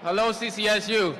Hello, CCSU.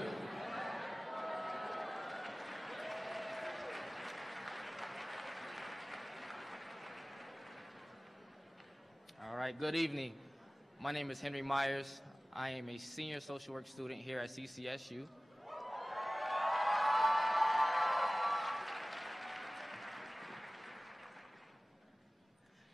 All right, good evening. My name is Henry Myers. I am a senior social work student here at CCSU.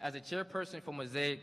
As a chairperson for Mosaic,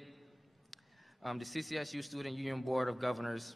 um, the CCSU Student Union Board of Governors,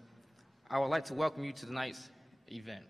I would like to welcome you to tonight's event.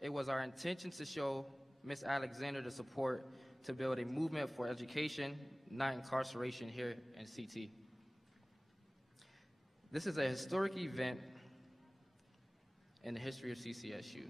It was our intention to show Ms. Alexander the support to build a movement for education, not incarceration here in CT. This is a historic event in the history of CCSU.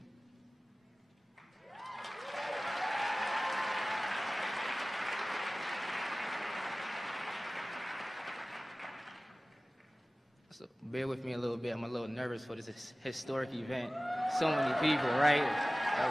So bear with me a little bit. I'm a little nervous for this historic event. So many people, right?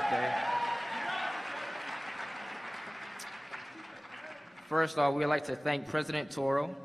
Okay. First off, we'd like to thank President Toro.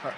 Her,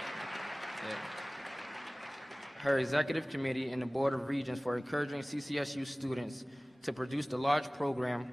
her executive committee and the Board of Regents for encouraging CCSU students to produce the large program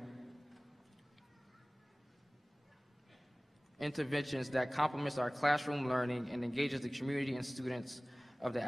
interventions that complements our classroom learning and engages the community and students of the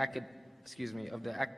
excuse me of the ac-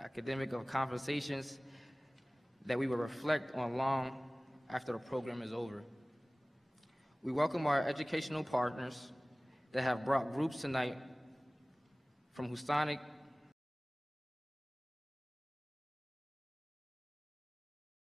academic of conversations that we will reflect on long after the program is over. We welcome our educational partners that have brought groups tonight from Housatonic,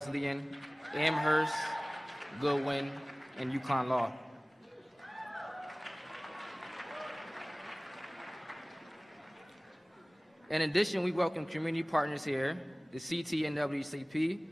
Wesleyan, Amherst, Goodwin, and UConn Law. In addition, we welcome community partners here, the CT and WCP,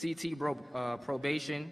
CT uh, Probation,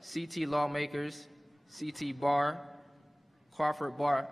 CT Lawmakers, CT Bar, Crawford Bar,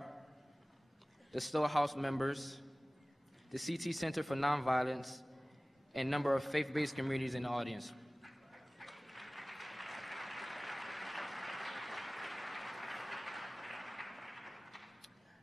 the Storehouse members, the CT Center for Nonviolence, and number of faith-based communities in the audience.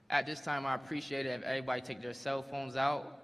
At this time, I appreciate it if everybody take their cell phones out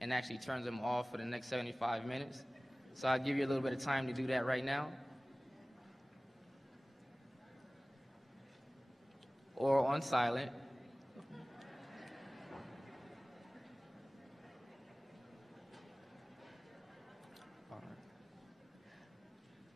and actually turns them off for the next 75 minutes. So I'll give you a little bit of time to do that right now. Or on silent.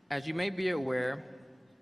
As you may be aware,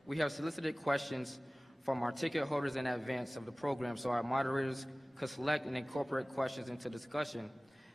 we have solicited questions from our ticket holders in advance of the program so our moderators could select and incorporate questions into discussion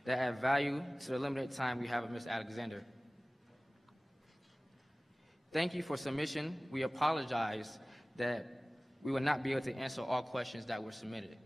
that add value to the limited time we have with Ms. Alexander. Thank you for submission. We apologize that we will not be able to answer all questions that were submitted.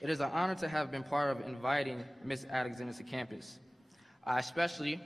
It is an honor to have been part of inviting Ms. Alexander to campus. I especially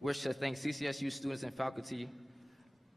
wish to thank CCSU students and faculty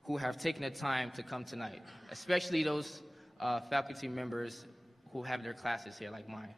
who have taken the time to come tonight, especially those uh, faculty members who have their classes here, like mine.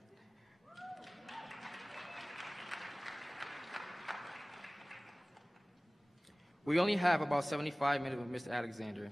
We only have about 75 minutes with Mr. Alexander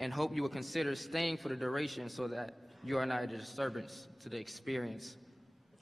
and hope you will consider staying for the duration so that you are not a disturbance to the experience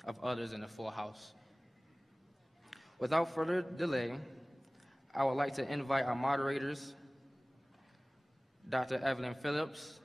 of others in the full house. Without further delay, I would like to invite our moderators, Dr. Evelyn Phillips,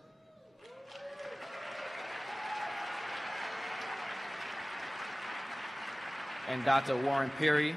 and Dr. Warren Perry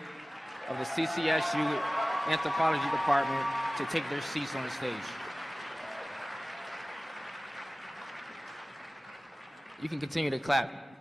of the CCSU Anthropology Department to take their seats on the stage. You can continue to clap.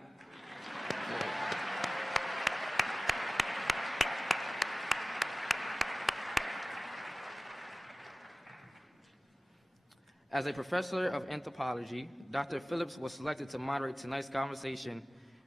As a professor of anthropology, Dr. Phillips was selected to moderate tonight's conversation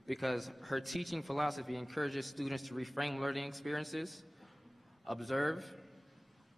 because her teaching philosophy encourages students to reframe learning experiences, observe,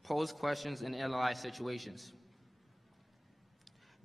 pose questions, and analyze situations.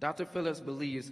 Dr. Phillips believes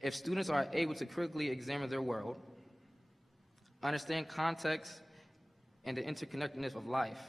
if students are able to critically examine their world, understand context and the interconnectedness of life,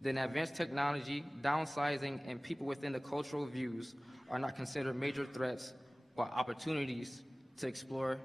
then advanced technology, downsizing, and people within the cultural views are not considered major threats but opportunities to explore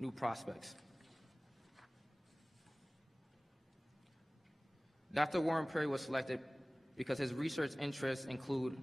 new prospects. Dr. Warren Perry was selected because his research interests include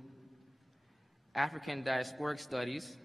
African diasporic studies,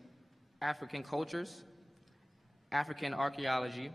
African cultures, African archaeology,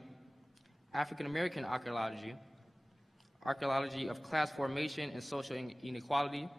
African American archaeology, archaeology of class formation and social inequality.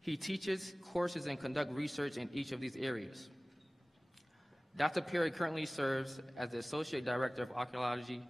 He teaches courses and conduct research in each of these areas. Dr. Perry currently serves as the Associate Director of Archaeology,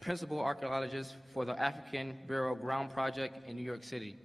Principal Archaeologist for the African Burial Ground Project in New York City.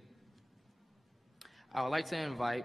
I would like to invite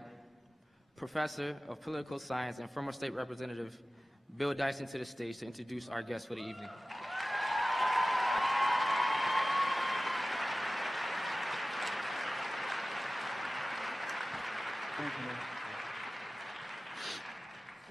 Professor of Political Science and former State Representative Bill Dyson to the stage to introduce our guest for the evening.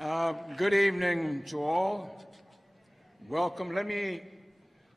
Uh, good evening to all. Welcome. Let me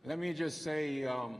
let me just say, um,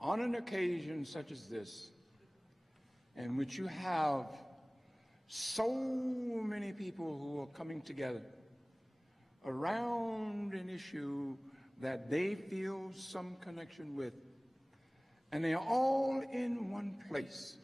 on an occasion such as this, in which you have so many people who are coming together around an issue that they feel some connection with, and they're all in one place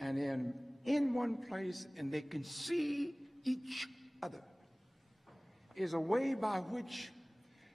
and in, in one place and they can see each other is a way by which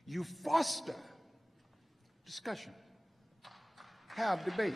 you foster discussion, have debate.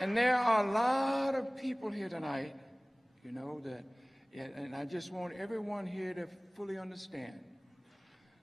And there are a lot of people here tonight, you know, that, and I just want everyone here to fully understand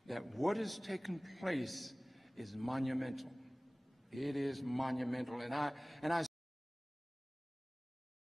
that what is taking place is monumental. It is monumental. And I, and I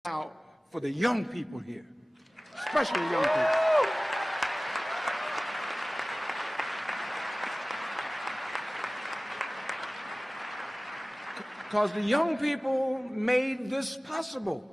out for the young people here, especially young people. Because the young people made this possible.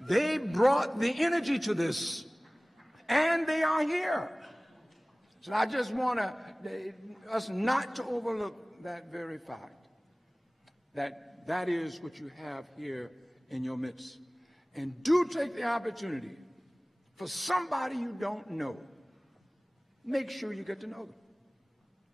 They brought the energy to this, and they are here. So I just want us not to overlook that very fact that that is what you have here in your midst. And do take the opportunity for somebody you don't know. Make sure you get to know them.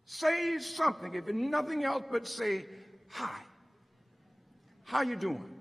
Say something, if nothing else but say hi. How you doing?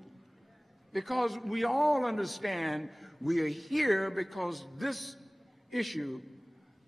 Because we all understand we are here because this issue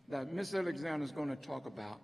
that Miss Alexander is going to talk about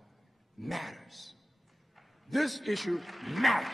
matters. This issue matters.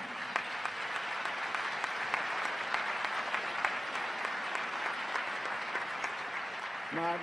Now,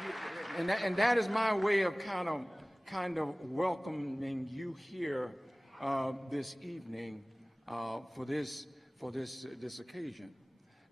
and, that, and that is my way of kind of kind of welcoming you here uh, this evening uh, for this for this uh, this occasion.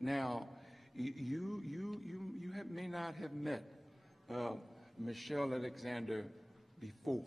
Now, you you you you have, may not have met uh, Michelle Alexander before,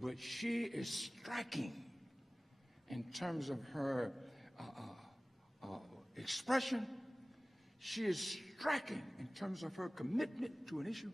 but she is striking in terms of her uh, uh, expression she is striking in terms of her commitment to an issue.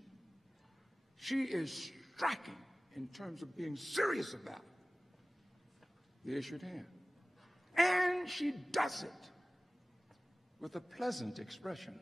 She is striking in terms of being serious about the issue at hand. And she does it with a pleasant expression.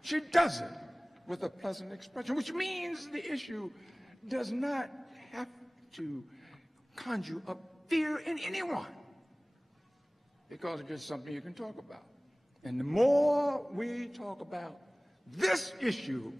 she does it with a pleasant expression, which means the issue does not have to conjure up fear in anyone because it's just something you can talk about. And the more we talk about this issue,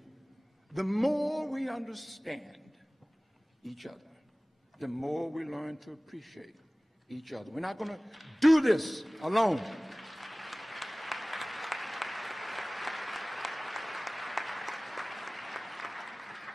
the more we understand each other, the more we learn to appreciate each other. We're not going to do this alone.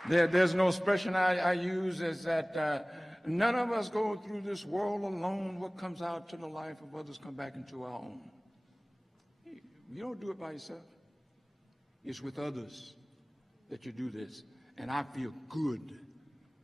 There, there's no expression I, I use is that uh, None of us go through this world alone. What comes out to the life of others come back into our own. You don't do it by yourself. It's with others that you do this. And I feel good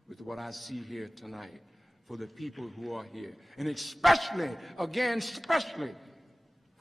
with what I see here tonight for the people who are here. And especially, again, especially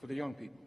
for the young people.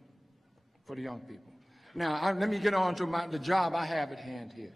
For the young people. Now, I, let me get on to my, the job I have at hand here.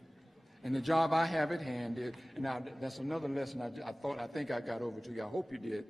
And the job I have at hand is, now that's another lesson I, I thought, I think I got over to you. I hope you did.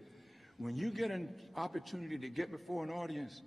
when you get an opportunity to get before an audience,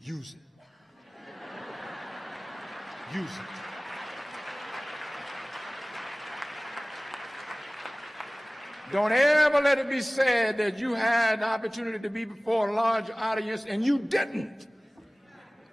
use it. use it. Don't ever let it be said that you had an opportunity to be before a large audience and you didn't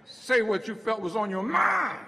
say what you felt was on your mind.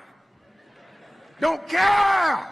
Don't care.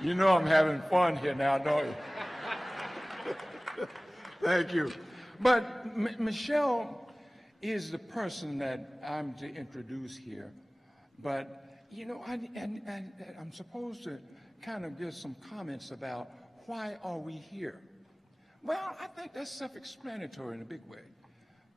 You know I'm having fun here now, don't you? Thank you. But M- Michelle is the person that I'm to introduce here. But, you know, I, and, and I'm supposed to kind of give some comments about why are we here? Well, I think that's self-explanatory in a big way.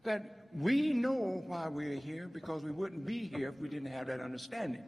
That we know why we're here because we wouldn't be here if we didn't have that understanding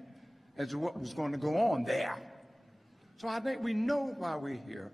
as to what was going to go on there. So I think we know why we're here.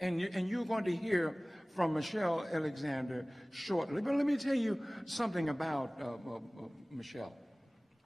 And, you, and you're going to hear from Michelle Alexander shortly. But let me tell you something about uh, uh, uh, Michelle.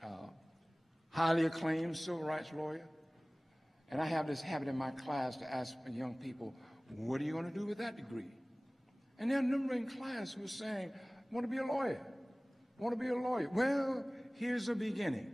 Uh, highly acclaimed civil rights lawyer. And I have this habit in my class to ask young people, what are you going to do with that degree? And there are a number in class who are saying, want to be a lawyer. Want to be a lawyer. Well, here's a beginning.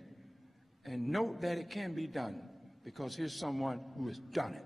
And note that it can be done because here's someone who has done it.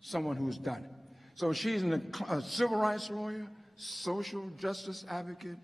Someone who has done it. So she's an, a civil rights lawyer, social justice advocate,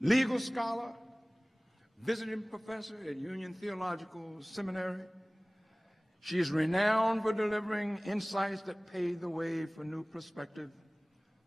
legal scholar, visiting professor at Union Theological Seminary, she is renowned for delivering insights that pave the way for new perspective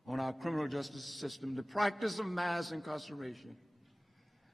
on our criminal justice system, the practice of mass incarceration,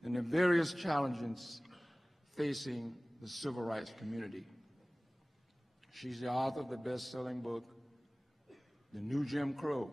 and the various challenges facing the civil rights community. She's the author of the best-selling book, The New Jim Crow.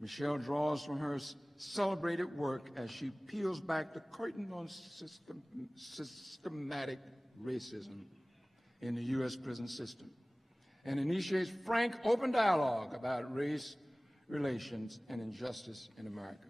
Michelle draws from her celebrated work as she peels back the curtain on system, systematic racism in the U.S. prison system and initiates frank, open dialogue about race relations and injustice in America.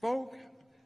Folk,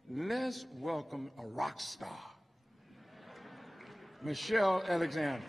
let's welcome a rock star, Michelle Alexander.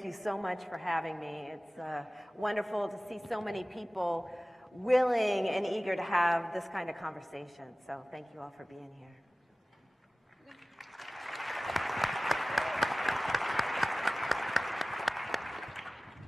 Thank you so much for having me. It's uh, wonderful to see so many people willing and eager to have this kind of conversation. So thank you all for being here.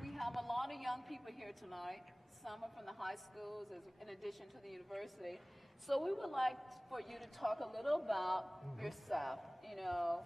We have a lot of young people here tonight. Some are from the high schools in addition to the university. So we would like for you to talk a little about mm-hmm. yourself, you know,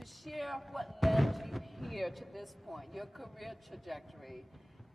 to share what led you here to this point, your career trajectory,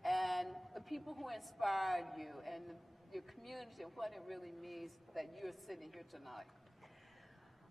and the people who inspired you, and your community, and what it really means that you're sitting here tonight.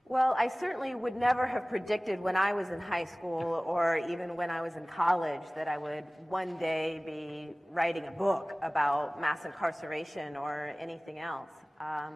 Well, I certainly would never have predicted when I was in high school or even when I was in college that I would one day be writing a book about mass incarceration or anything else. Um,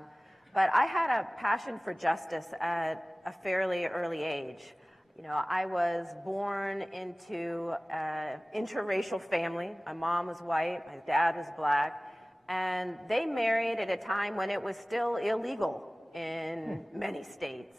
but I had a passion for justice at a fairly early age. You know, I was born into an interracial family. My mom was white, my dad was black, and they married at a time when it was still illegal in many states.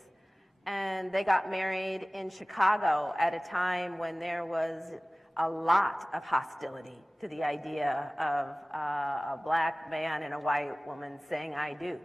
And they got married in Chicago at a time when there was a lot of hostility to the idea of uh, a black man and a white woman saying, I do.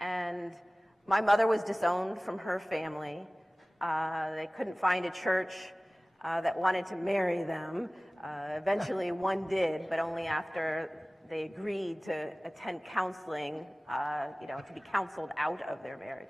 And my mother was disowned from her family. Uh, they couldn't find a church uh, that wanted to marry them. Uh, eventually, one did, but only after they agreed to attend counseling, uh, you know, to be counseled out of their marriage.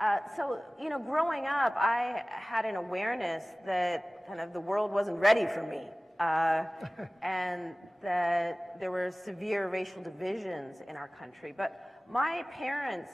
Uh, so, you know, growing up, I had an awareness that kind of the world wasn't ready for me, uh, and that there were severe racial divisions in our country. But my parents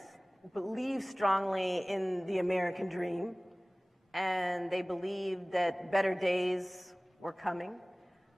believed strongly in the American dream, and they believed that better days were coming.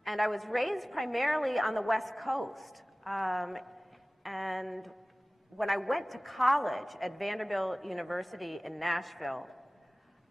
And I was raised primarily on the West Coast. Um, and when I went to college at Vanderbilt University in Nashville,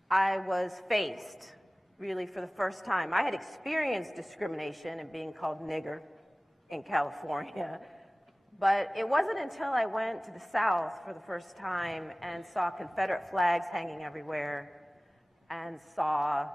I was faced, really for the first time. I had experienced discrimination and being called nigger in California, but it wasn't until I went to the South for the first time and saw Confederate flags hanging everywhere and saw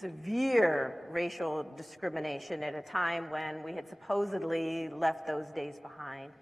severe racial discrimination at a time when we had supposedly left those days behind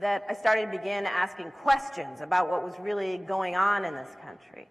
that I started to begin asking questions about what was really going on in this country.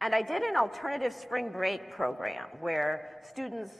And I did an alternative spring break program where students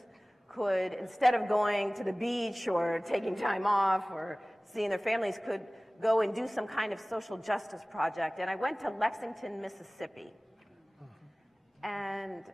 could, instead of going to the beach or taking time off or seeing their families, could go and do some kind of social justice project. And I went to Lexington, Mississippi. And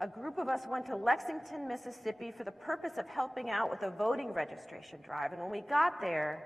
a group of us went to Lexington, Mississippi for the purpose of helping out with a voting registration drive. And when we got there,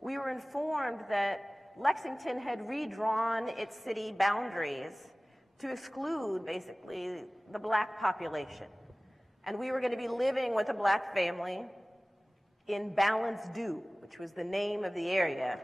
we were informed that Lexington had redrawn its city boundaries to exclude, basically, the black population. And we were going to be living with a black family in Balance Due, which was the name of the area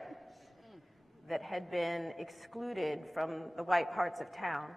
that had been excluded from the white parts of town.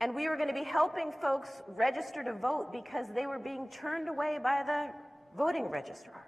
And we were going to be helping folks register to vote because they were being turned away by the voting registrar.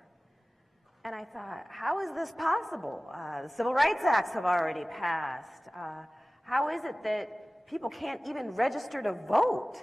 And I thought, how is this possible? Uh, the Civil Rights Acts have already passed. Uh, how is it that people can't even register to vote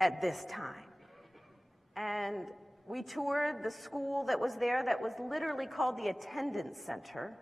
at this time? And we toured the school that was there that was literally called the Attendance Center,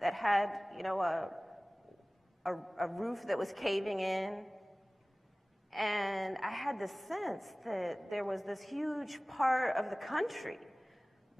that had, you know, a, a, a roof that was caving in. And I had the sense that there was this huge part of the country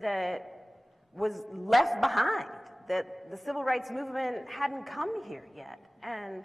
that was left behind, that the civil rights movement hadn't come here yet. And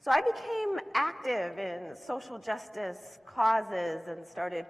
so I became active in social justice causes and started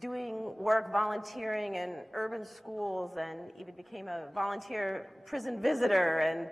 doing work volunteering in urban schools and even became a volunteer prison visitor and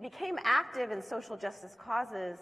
became active in social justice causes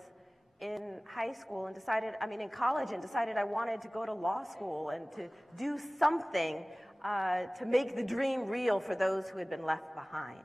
in high school and decided, I mean, in college, and decided I wanted to go to law school and to do something uh, to make the dream real for those who had been left behind.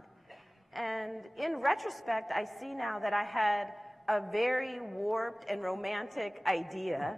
And in retrospect, I see now that I had a very warped and romantic idea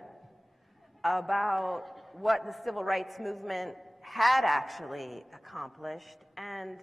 about what the civil rights movement had actually accomplished and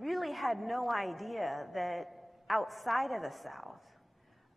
really had no idea that outside of the South,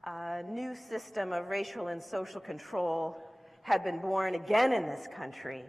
a new system of racial and social control had been born again in this country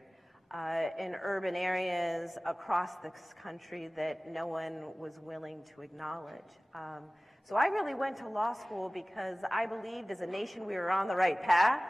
uh, in urban areas across this country that no one was willing to acknowledge. Um, so I really went to law school because I believed as a nation we were on the right path,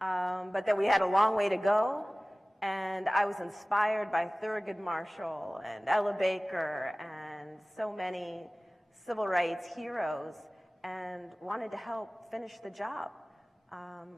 um, but that we had a long way to go. And I was inspired by Thurgood Marshall and Ella Baker and so many civil rights heroes and wanted to help finish the job. Um,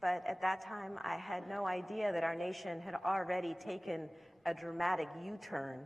but at that time, I had no idea that our nation had already taken a dramatic U-turn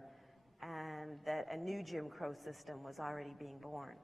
and that a new Jim Crow system was already being born.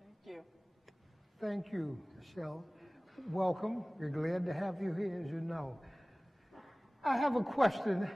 Thank you. Thank you, Michelle. Welcome. We're glad to have you here, as you know. I have a question.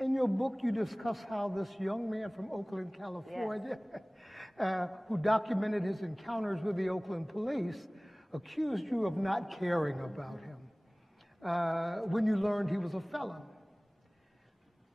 In your book, you discuss how this young man from Oakland, California, uh, who documented his encounters with the Oakland police, accused you of not caring about him uh, when you learned he was a felon.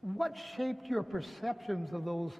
What shaped your perceptions of those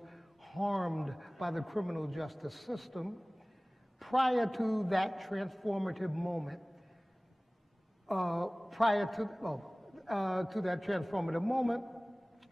harmed by the criminal justice system prior to that transformative moment? Uh, prior to, oh, uh, to that transformative moment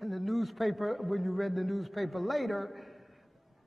in the newspaper, when you read the newspaper later,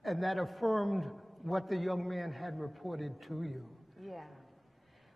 and that affirmed what the young man had reported to you. Yeah.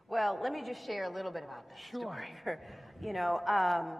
Well, let me just share a little bit about that Sure. story. you know, um,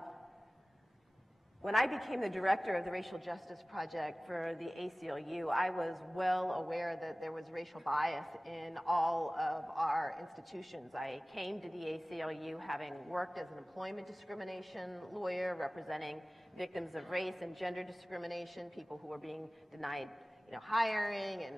When I became the director of the Racial Justice Project for the ACLU, I was well aware that there was racial bias in all of our institutions. I came to the ACLU having worked as an employment discrimination lawyer representing victims of race and gender discrimination, people who were being denied you know, hiring and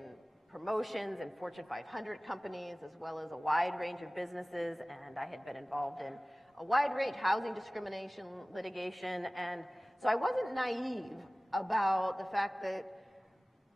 promotions in Fortune 500 companies, as well as a wide range of businesses. And I had been involved in a wide range, of housing discrimination, litigation, and so I wasn't naive about the fact that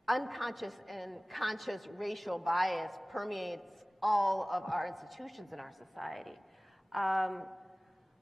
unconscious and conscious racial bias permeates all of our institutions in our society. Um,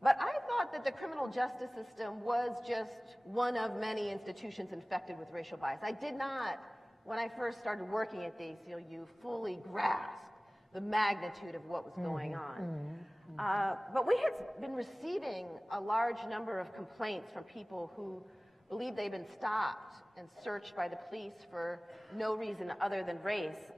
but I thought that the criminal justice system was just one of many institutions infected with racial bias. I did not, when I first started working at the ACLU, fully grasp the magnitude of what was going on. Uh, but we had been receiving a large number of complaints from people who believed they'd been stopped and searched by the police for no reason other than race.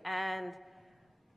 And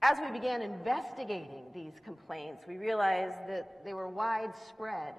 as we began investigating these complaints, we realized that they were widespread.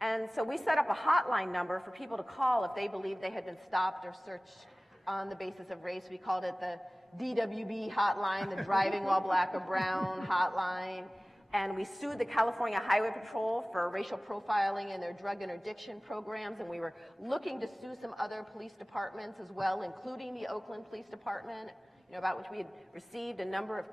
And so we set up a hotline number for people to call if they believed they had been stopped or searched on the basis of race. We called it the DWB hotline, the driving while black or brown hotline. And we sued the California Highway Patrol for racial profiling in their drug interdiction programs. And we were looking to sue some other police departments as well, including the Oakland Police Department, you know, about which we had received a number of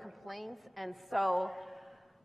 complaints. And so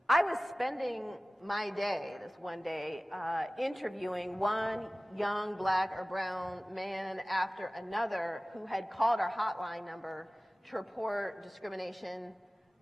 I was spending my day, this one day, uh, interviewing one young black or brown man after another who had called our hotline number to report discrimination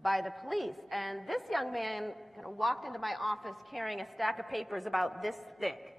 by the police. And this young man kind of walked into my office carrying a stack of papers about this thick.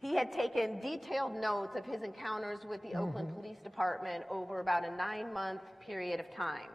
He had taken detailed notes of his encounters with the Oakland mm-hmm. Police Department over about a nine month period of time.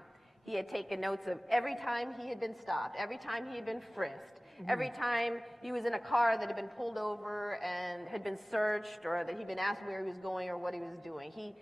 He had taken notes of every time he had been stopped, every time he had been frisked, mm-hmm. every time he was in a car that had been pulled over and had been searched, or that he'd been asked where he was going or what he was doing. He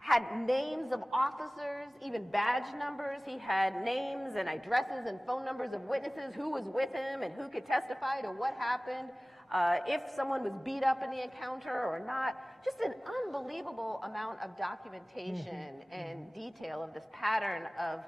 had names of officers, even badge numbers. He had names and addresses and phone numbers of witnesses, who was with him and who could testify to what happened, uh, if someone was beat up in the encounter or not. Just an unbelievable amount of documentation and detail of this pattern of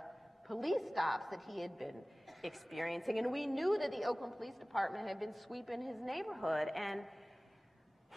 police stops that he had been experiencing. And we knew that the Oakland Police Department had been sweeping his neighborhood. And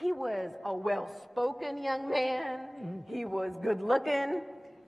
he was a well-spoken young man. He was good looking.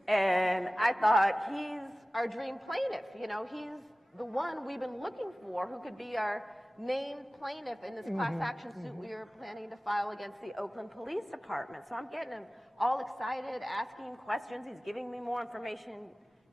And I thought, he's our dream plaintiff. You know, he's the one we've been looking for who could be our named plaintiff in this class mm-hmm. action suit mm-hmm. we were planning to file against the Oakland Police Department. So I'm getting him all excited, asking questions. He's giving me more information,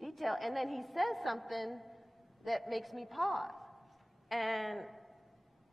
detail. And then he says something that makes me pause. And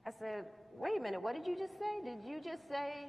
I said, wait a minute, what did you just say? Did you just say,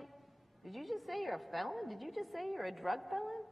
did you just say you're a felon? Did you just say you're a drug felon?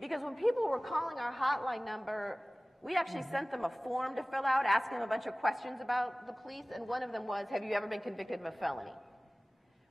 Because when people were calling our hotline number, we actually mm-hmm. sent them a form to fill out asking them a bunch of questions about the police, and one of them was, have you ever been convicted of a felony?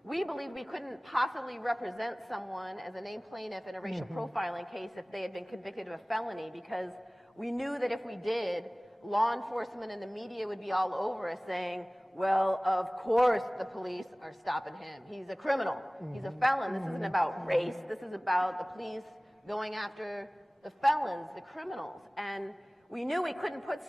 We believed we couldn't possibly represent someone as a named plaintiff in a racial mm-hmm. profiling case if they had been convicted of a felony because we knew that if we did, law enforcement and the media would be all over us saying, well, of course the police are stopping him. He's a criminal. He's a mm-hmm. felon. This isn't about mm-hmm. race. This is about the police going after the felons, the criminals. And we knew we couldn't put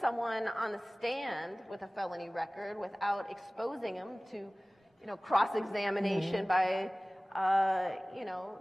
someone on the stand with a felony record without exposing him to, you know, cross-examination mm-hmm. by, uh, you know,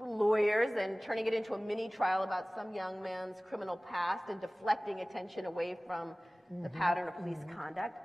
lawyers and turning it into a mini trial about some young man's criminal past and deflecting attention away from the pattern of police conduct.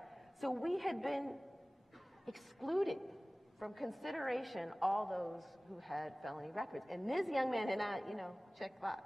So we had been excluded from consideration all those who had felony records. And this young man had not, you know, checked box.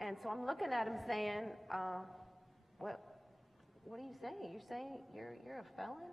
And so I'm looking at him saying, uh, what, what are you saying? You're saying you're, you're a felon?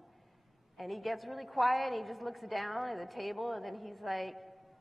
And he gets really quiet and he just looks down at the table and then he's like,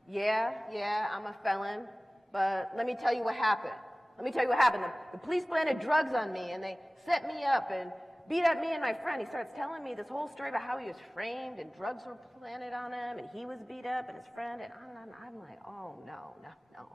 yeah, yeah, I'm a felon, but let me tell you what happened. Let me tell you what happened. The, the police planted drugs on me and they set me up and beat up me and my friend. He starts telling me this whole story about how he was framed and drugs were planted on him and he was beat up and his friend. And I'm, I'm, I'm like, oh, no, no, no.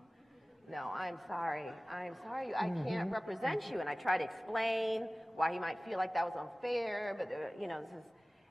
No, I'm sorry. I'm sorry. I can't represent you. And I try to explain why he might feel like that was unfair, but, uh, you know, this is.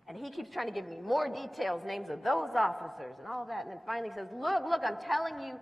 And he keeps trying to give me more details, names of those officers and all that. And then finally he says, look, look, I'm telling you,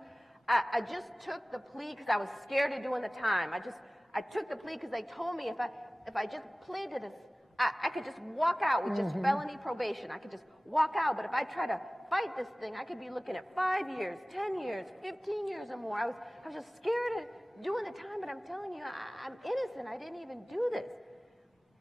I, I just took the plea because I was scared of doing the time. I just, I took the plea because they told me if I, if I just plead to this, I, I could just walk out with just mm-hmm. felony probation. I could just walk out. But if I try to fight this thing, I could be looking at five years, 10 years, 15 years or more. I was, I was just scared of doing the time, but I'm telling you, I, I'm innocent. I didn't even do this.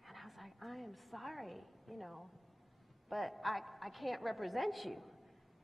And I was like, I am sorry, you know, but I, I can't represent you.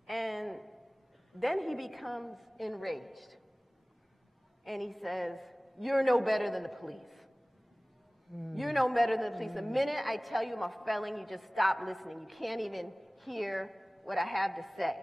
And then he becomes enraged. And he says, You're no better than the police. You're no better than the police. The minute I tell you I'm a felon, you just stop listening. You can't even hear what I have to say.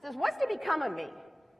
He says, What's to become of me?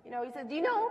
You know, he says, Do you know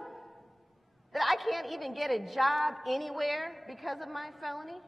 that I can't even get a job anywhere because of my felony?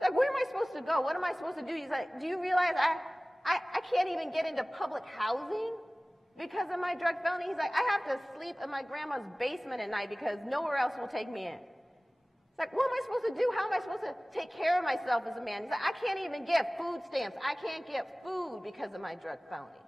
Like, where am I supposed to go? What am I supposed to do? He's like, do you realize I, I, I can't even get into public housing because of my drug felony? He's like, I have to sleep in my grandma's basement at night because nowhere else will take me in. It's like, what am I supposed to do? How am I supposed to take care of myself as a man? He's like, I can't even get food stamps. I can't get food because of my drug felony.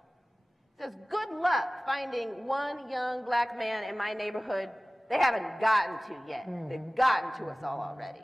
He says, good luck finding one young black man in my neighborhood they haven't gotten to yet. Hmm. They've gotten to us all already.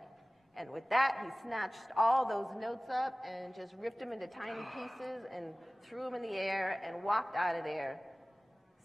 And with that, he snatched all those notes up and just ripped them into tiny pieces and threw them in the air and walked out of there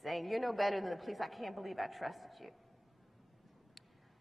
saying, You're no better than the police. I can't believe I trusted you.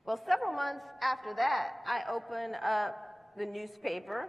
Well, several months after that, I open up the newspaper,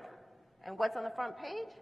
and what's on the front page?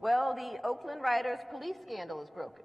Well, the Oakland Riders police scandal is broken.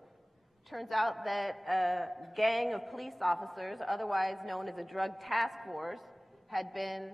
Turns out that a gang of police officers, otherwise known as a drug task force, had been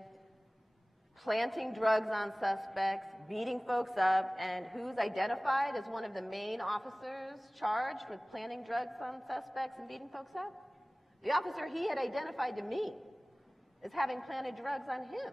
planting drugs on suspects, beating folks up, and who's identified as one of the main officers charged with planting drugs on suspects and beating folks up? The officer he had identified to me as having planted drugs on him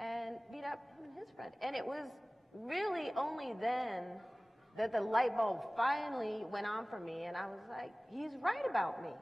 and beat up him and his friend. And it was really only then that the light bulb finally went on for me, and I was like, he's right about me.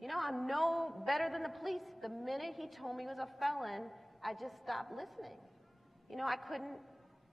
You know, I'm no better than the police. The minute he told me he was a felon, I just stopped listening. You know, I couldn't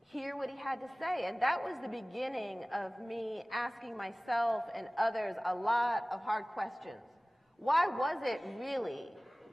hear what he had to say. And that was the beginning of me asking myself and others a lot of hard questions. Why was it really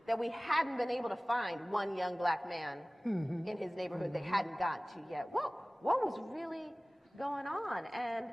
that we hadn't been able to find one young black man mm-hmm. in his neighborhood they mm-hmm. hadn't gotten to yet? What, what was really going on? And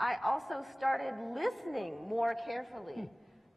I also started listening more carefully hmm.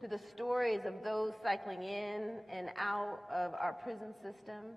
to the stories of those cycling in and out of our prison system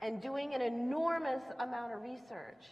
and doing an enormous amount of research.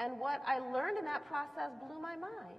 And what I learned in that process blew my mind.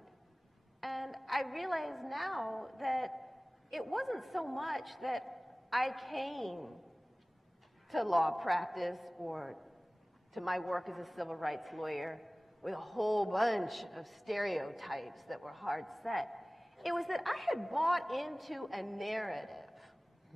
And I realize now that it wasn't so much that I came to law practice or to my work as a civil rights lawyer with a whole bunch of stereotypes that were hard set. It was that I had bought into a narrative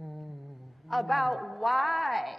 mm-hmm. about why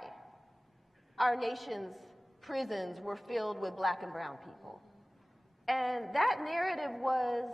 our nation's prisons were filled with black and brown people. And that narrative was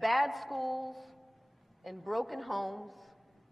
bad schools and broken homes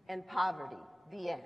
and poverty, the end.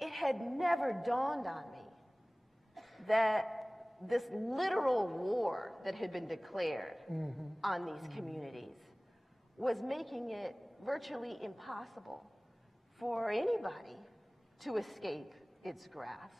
It had never dawned on me that this literal war that had been declared mm-hmm. on these communities was making it virtually impossible for anybody to escape its grasp.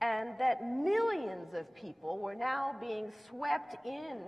And that millions of people were now being swept in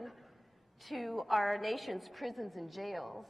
to our nation's prisons and jails,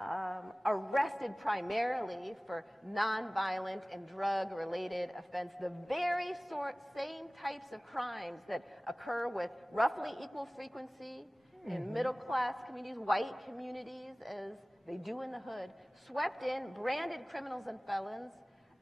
um, arrested primarily for nonviolent and drug-related offense, the very sort, same types of crimes that occur with roughly equal frequency in middle-class communities, white communities, as they do in the hood, swept in, branded criminals and felons,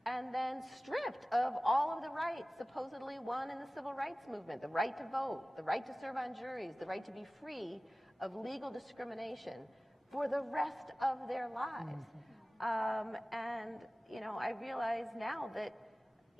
and then stripped of all of the rights supposedly won in the civil rights movement the right to vote, the right to serve on juries, the right to be free of legal discrimination for the rest of their lives. Um, and, you know, I realize now that,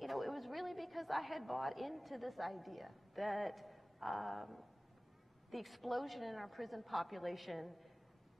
you know, it was really because I had bought into this idea that um, the explosion in our prison population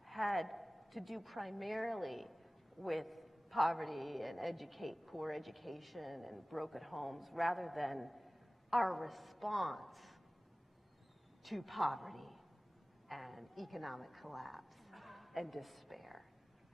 had to do primarily with poverty and educate poor education and broken homes rather than our response to poverty and economic collapse and despair.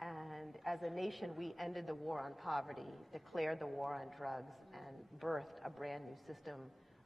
And as a nation, we ended the war on poverty, declared the war on drugs, and birthed a brand new system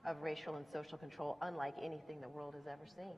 of racial and social control unlike anything the world has ever seen.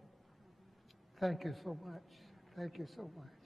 Thank you so much. Thank you so much.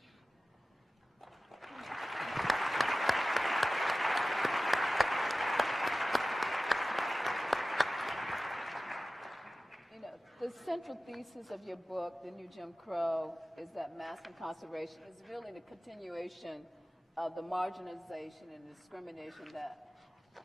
You know, the central thesis of your book, The New Jim Crow, is that mass incarceration is really the continuation of the marginalization and discrimination that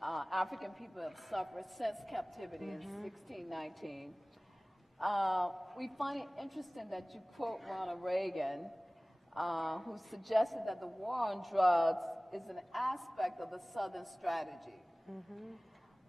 uh, African people have suffered since captivity in 1619. Uh, we find it interesting that you quote Ronald Reagan, uh, who suggested that the war on drugs is an aspect of the Southern strategy.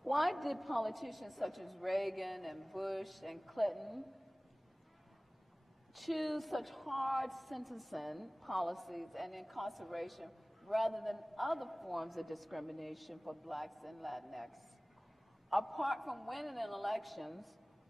Why did politicians such as Reagan and Bush and Clinton choose such hard sentencing policies and incarceration rather than other forms of discrimination for blacks and Latinx? Apart from winning in elections,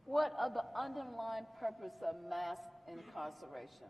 what are the underlying purpose of mass incarceration?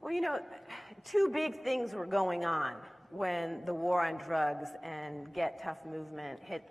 Well, you know, two big things were going on when the war on drugs and Get Tough movement hit,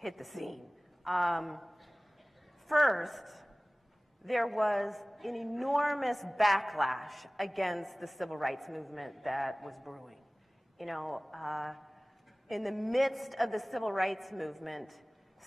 hit the scene. Um, first, there was an enormous backlash against the civil rights movement that was brewing. You know, uh, in the midst of the civil rights movement,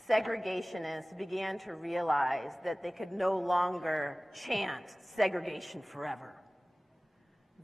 segregationists began to realize that they could no longer chant segregation forever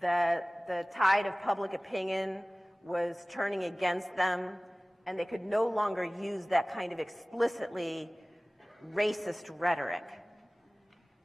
that the tide of public opinion was turning against them, and they could no longer use that kind of explicitly racist rhetoric.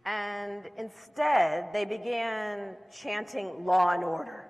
And instead, they began chanting law and order.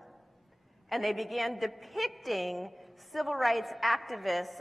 And they began depicting civil rights activists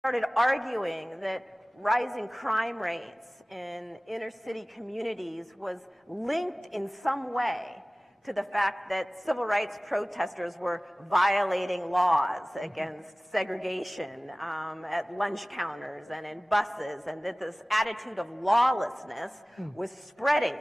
started arguing that rising crime rates in inner city communities was linked in some way to the fact that civil rights protesters were violating laws against segregation um, at lunch counters and in buses, and that this attitude of lawlessness was spreading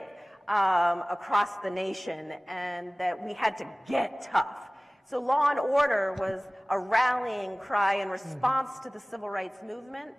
um, across the nation, and that we had to get tough. So law and order was a rallying cry in response to the civil rights movement,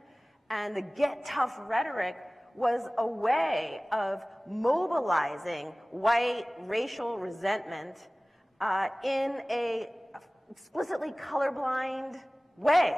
and the get tough rhetoric was a way of mobilizing white racial resentment uh, in a explicitly colorblind way.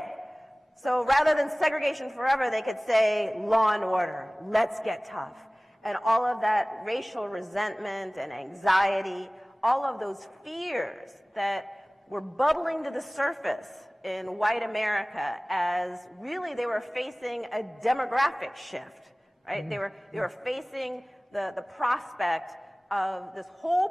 So rather than segregation forever, they could say law and order, let's get tough. And all of that racial resentment and anxiety, all of those fears that were bubbling to the surface in white America as really they were facing a demographic shift, right? They were, they were facing the, the prospect of this whole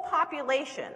population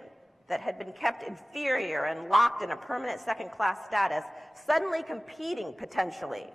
that had been kept inferior and locked in a permanent second class status suddenly competing potentially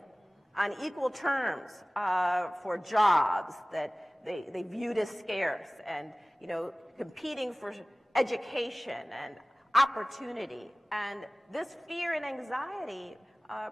on equal terms uh, for jobs that they, they viewed as scarce and you know competing for education and opportunity. And this fear and anxiety uh,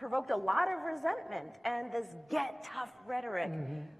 provoked a lot of resentment and this get tough rhetoric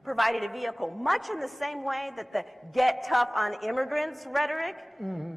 provided a vehicle much in the same way that the get tough on immigrants rhetoric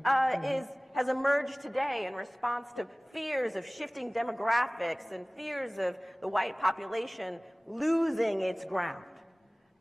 uh, is has emerged today in response to fears of shifting demographics and fears of the white population losing its ground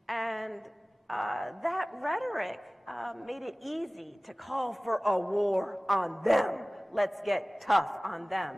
and uh, that rhetoric uh, made it easy to call for a war on them. Let's get tough on them.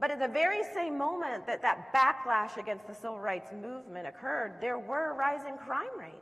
But at the very same moment that that backlash against the civil rights movement occurred, there were rising crime rates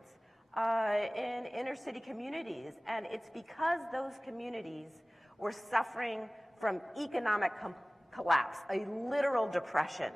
uh, in inner city communities. And it's because those communities were suffering from economic com- collapse, a literal depression.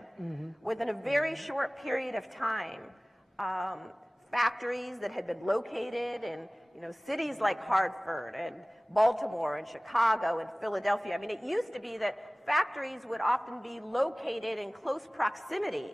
Within a very short period of time, um, factories that had been located in you know cities like Hartford and Baltimore and Chicago and Philadelphia. I mean, it used to be that factories would often be located in close proximity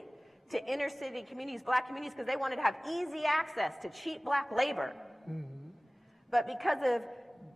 to inner city communities, black communities, because they wanted to have easy access to cheap black labor. Mm-hmm. But because of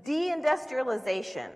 deindustrialization,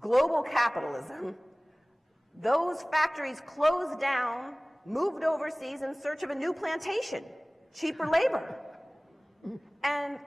global capitalism, those factories closed down moved overseas in search of a new plantation, cheaper labor. And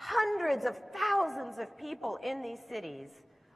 hundreds of thousands of people in these cities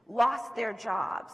lost their jobs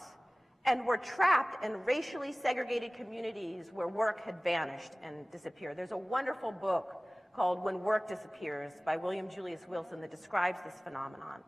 and were trapped in racially segregated communities where work had vanished and disappeared. There's a wonderful book called When Work Disappears by William Julius Wilson that describes this phenomenon.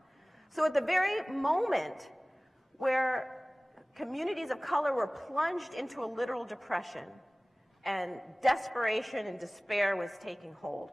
So at the very moment where communities of color were plunged into a literal depression and desperation and despair was taking hold,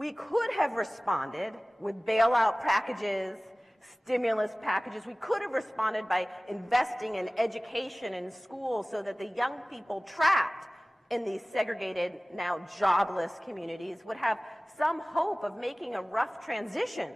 we could have responded with bailout packages, stimulus packages. We could have responded by investing in education and schools so that the young people trapped in these segregated, now jobless communities would have some hope of making a rough transition,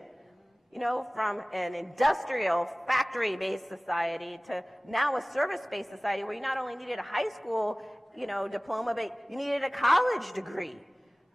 you know, from an industrial, factory-based society to now a service-based society where you not only needed a high school, you know, diploma, but you needed a college degree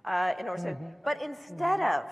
uh, in order to, but instead of,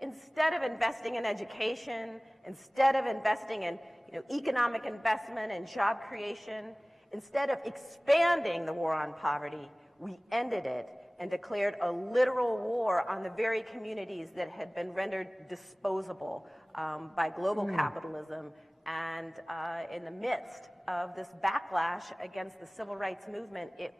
instead of investing in education, instead of investing in you know, economic investment and job creation, instead of expanding the war on poverty, we ended it and declared a literal war on the very communities that had been rendered disposable um, by global capitalism and uh, in the midst of this backlash against the civil rights movement, it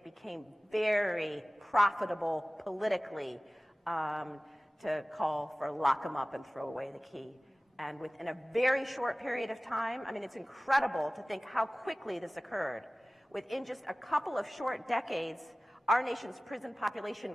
became very profitable politically um, to call for lock 'em up and throw away the key. And within a very short period of time, I mean, it's incredible to think how quickly this occurred. Within just a couple of short decades, our nation's prison population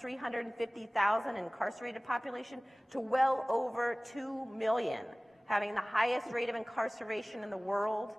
350,000 incarcerated population to well over 2 million, having the highest rate of incarceration in the world.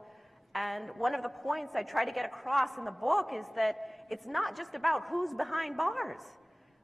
And one of the points I try to get across in the book is that it's not just about who's behind bars.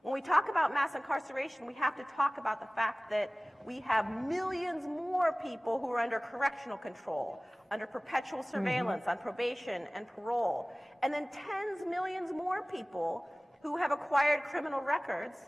When we talk about mass incarceration, we have to talk about the fact that we have millions more people who are under correctional control, under perpetual mm-hmm. surveillance, on probation and parole, and then tens millions more people who have acquired criminal records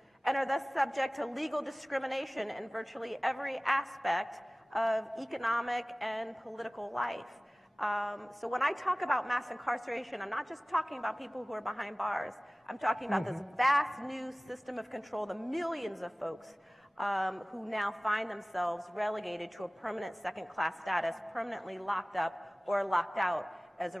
and are thus subject to legal discrimination in virtually every aspect of economic and political life. Um, so when I talk about mass incarceration, I'm not just talking about people who are behind bars. I'm talking about this vast new system of control, the millions of folks um, who now find themselves relegated to a permanent second-class status, permanently locked up or locked out as a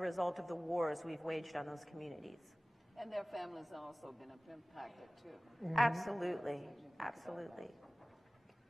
result of the wars we've waged on those communities. And their families have also been impacted too. Absolutely, absolutely.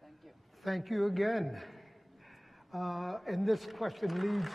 Thank you. Thank you again. Uh, and this question leads.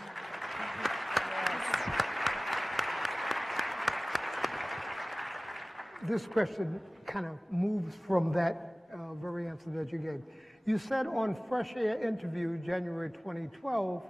This question kind of moves from that uh, very answer that you gave. You said on Fresh Air interview, January 2012,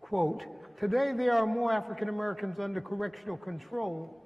quote, today there are more African Americans under correctional control,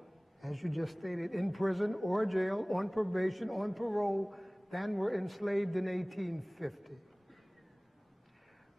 as you just stated, in prison or jail, on probation, on parole, than were enslaved in 1850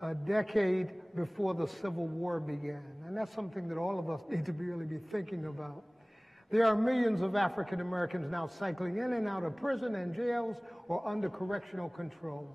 a decade before the Civil War began. And that's something that all of us need to really be thinking about. There are millions of African Americans now cycling in and out of prison and jails or under correctional control.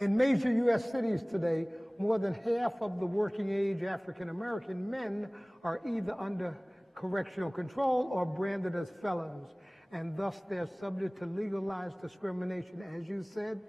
In major U.S. cities today, more than half of the working age African American men are either under correctional control or branded as felons, and thus they're subject to legalized discrimination, as you said,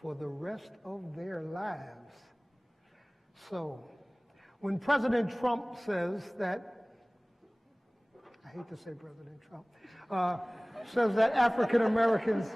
for the rest of their lives. So, when President Trump says that, I hate to say President Trump, uh, says that African Americans,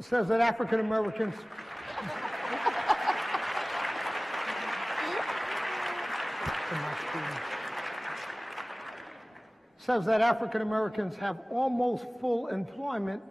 says that African Americans, says that African Americans have almost full employment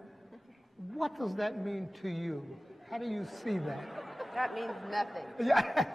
what does that mean to you? How do you see that? That means nothing. Yeah.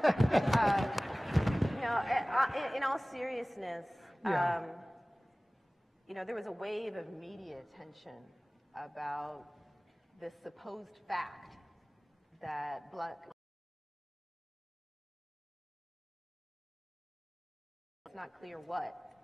You know, i- i- in all seriousness, Yeah. um, you know, there was a wave of media attention about this supposed fact that black. It's not clear what.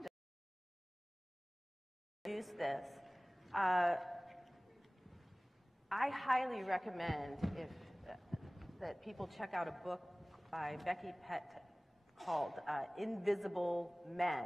Use this. Uh, I highly recommend if, that people check out a book by Becky Pettit called uh, Invisible Men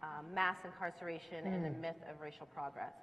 uh, Mass Incarceration and the Myth of Racial Progress.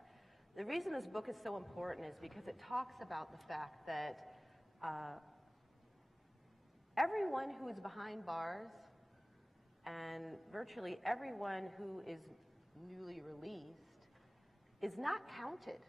The reason this book is so important is because it talks about the fact that uh, everyone who is behind bars and virtually everyone who is newly released is not counted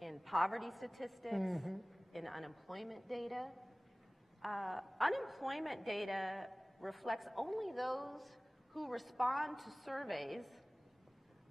in poverty statistics, in unemployment data. Uh, unemployment data reflects only those who respond to surveys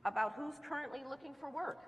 about who's currently looking for work.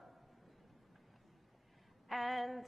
And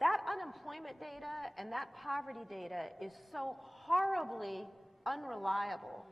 that unemployment data and that poverty data is so horribly unreliable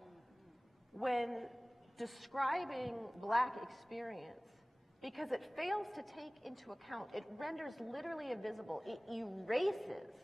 when describing black experience because it fails to take into account, it renders literally invisible, it erases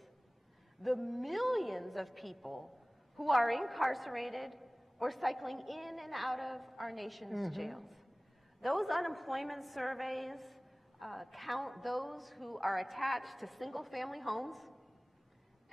the millions of people who are incarcerated or cycling in and out of our nation's jails. Those unemployment surveys uh, count those who are attached to single family homes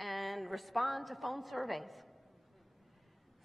and respond to phone surveys.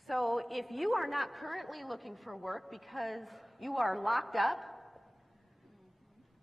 So if you are not currently looking for work because you are locked up,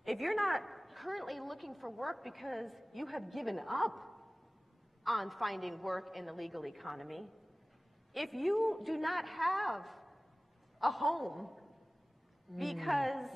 if you're not currently looking for work because you have given up on finding work in the legal economy, if you do not have a home because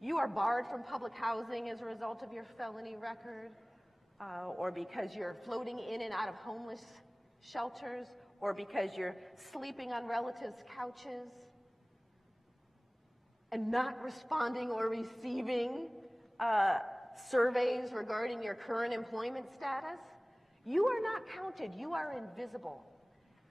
you are barred from public housing as a result of your felony record, uh, or because you're floating in and out of homeless shelters, or because you're sleeping on relatives' couches, and not responding or receiving uh, surveys regarding your current employment status, you are not counted. You are invisible.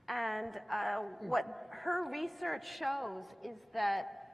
And uh, what her research shows is that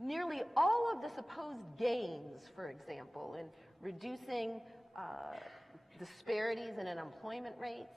nearly all of the supposed gains, for example, in reducing uh, disparities in unemployment rates,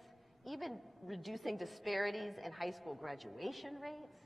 even reducing disparities in high school graduation rates,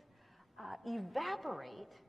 uh, evaporate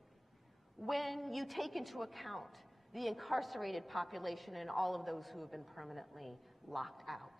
when you take into account the incarcerated population and all of those who have been permanently locked out.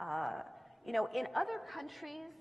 Uh, you know, in other countries,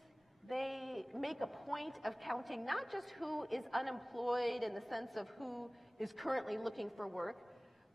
they make a point of counting not just who is unemployed in the sense of who is currently looking for work,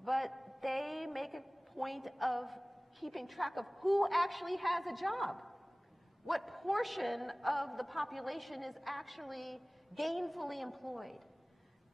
but they make a point of keeping track of who actually has a job. What portion of the population is actually gainfully employed?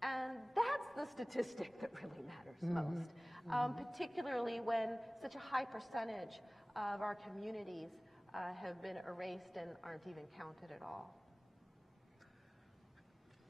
And that's the statistic that really matters most, um, particularly when such a high percentage of our communities uh, have been erased and aren't even counted at all.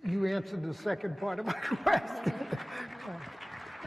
You answered the second part of my question.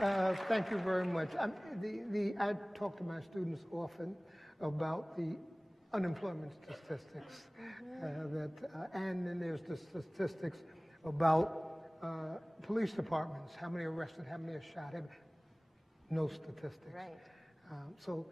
Uh, Thank you very much. Um, The, the, I talk to my students often about the unemployment statistics, uh, that, uh, and then there's the statistics about uh, police departments, how many arrested, how many are shot, have- no statistics. Right. Um, So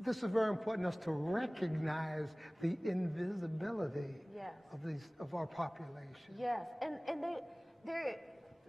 this is very important us to recognize the invisibility Yes. of these, of our population. Yes, and, and they, there,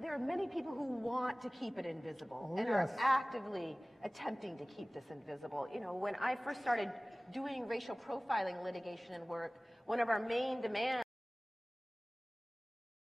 there are many people who want to keep it invisible Oh, and yes. are actively attempting to keep this invisible. You know, when I first started doing racial profiling litigation and work, one of our main demands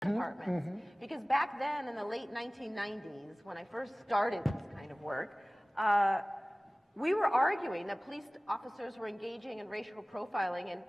departments. Because back then, in the late 1990s, when I first started this kind of work, uh, we were arguing that police officers were engaging in racial profiling, and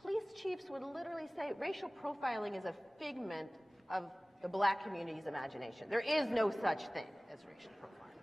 police chiefs would literally say racial profiling is a figment of the black community's imagination. There is no such thing as racial profiling.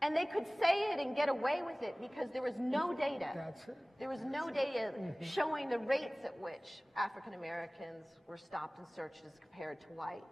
And they could say it and get away with it because there was no data. That's it. There was no data showing the rates at which African Americans were stopped and searched as compared to whites.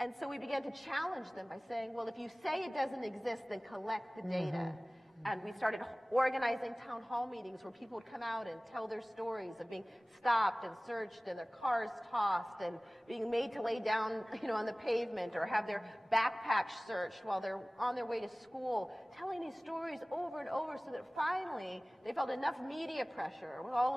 And so we began to challenge them by saying, well, if you say it doesn't exist, then collect the data. Mm-hmm. And we started organizing town hall meetings where people would come out and tell their stories of being stopped and searched and their cars tossed and being made to lay down, you know, on the pavement or have their backpacks searched while they're on their way to school, telling these stories over and over so that finally they felt enough media pressure with all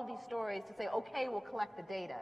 of these stories to say, okay, we'll collect the data.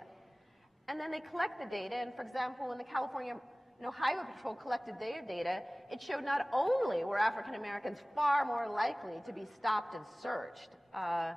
And then they collect the data, and for example, in the California know, Highway Patrol collected their data, it showed not only were African Americans far more likely to be stopped and searched, uh,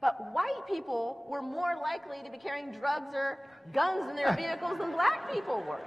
But white people were more likely to be carrying drugs or guns in their vehicles than black people were.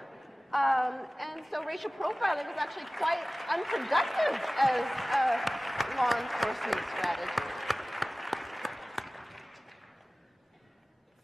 Um, and so racial profiling was actually quite unproductive as a law enforcement strategy.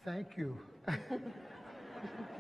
Thank you.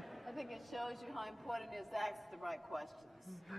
I think it shows you how important it is to ask the right questions.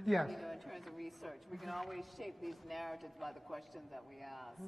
Yes. You know, in terms of research, we can always shape these narratives by the questions that we ask.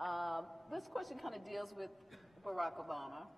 Um, this question kind of deals with Barack Obama,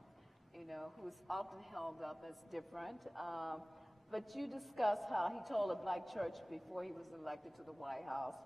you know, who's often held up as different. Um, but you discuss how he told a black church before he was elected to the White House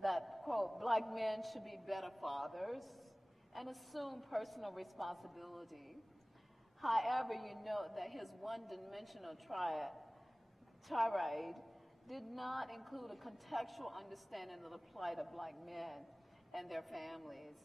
that, quote, black men should be better fathers and assume personal responsibility. However, you note that his one-dimensional tirade did not include a contextual understanding of the plight of black men and their families.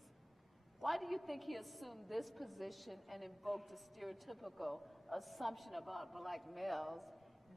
Why do you think he assumed this position and invoked a stereotypical assumption about black males,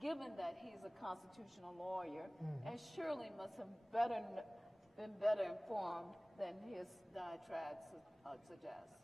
given that he's a constitutional lawyer and surely must have better, been better informed than his diatribe su- uh, suggests?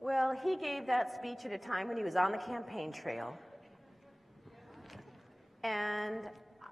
Well, he gave that speech at a time when he was on the campaign trail. And,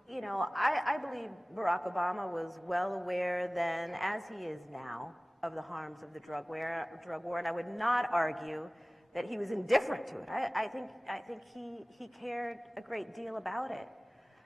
you know, I, I believe Barack Obama was well aware then, as he is now, of the harms of the drug war, drug war and I would not argue that he was indifferent to it. I, I think, I think he, he cared a great deal about it.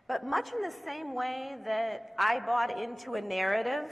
But much in the same way that I bought into a narrative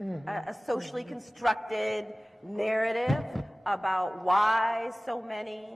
mm-hmm. a, a socially constructed narrative about why so many,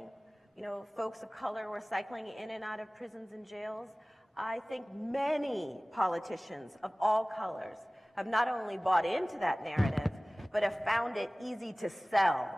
you know, folks of color were cycling in and out of prisons and jails. I think many politicians of all colors have not only bought into that narrative, but have found it easy to sell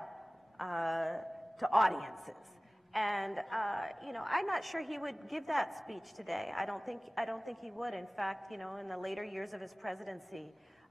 uh, to audiences. And uh, you know, I'm not sure he would give that speech today. I don't think I don't think he would. In fact, you know, in the later years of his presidency,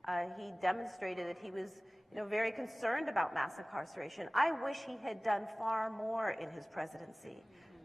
uh, he demonstrated that he was, you know, very concerned about mass incarceration. I wish he had done far more in his presidency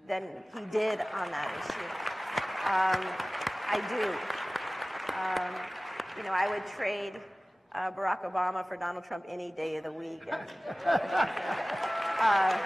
than he did on that issue. Um, I do. Um, you know, I would trade uh, Barack Obama for Donald Trump any day of the week. Uh,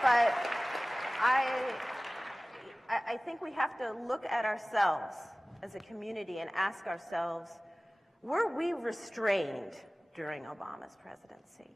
but I I think we have to look at ourselves as a community and ask ourselves, were we restrained during Obama's presidency?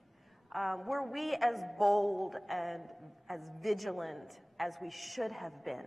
Um, were we as bold and as vigilant as we should have been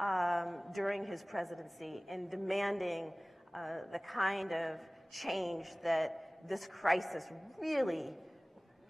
um, during his presidency in demanding uh, the kind of change that this crisis really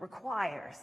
requires?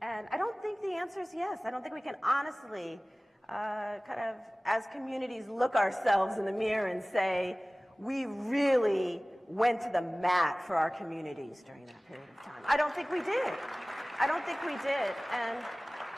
And I don't think the answer is yes. I don't think we can honestly, uh, kind of, as communities, look ourselves in the mirror and say, we really went to the mat for our communities during that period of time. I don't think we did. I don't think we did. And,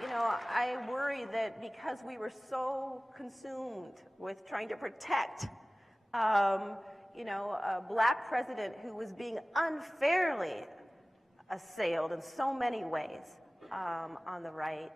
you know, I worry that because we were so consumed with trying to protect, um, you know, a black president who was being unfairly assailed in so many ways um, on the right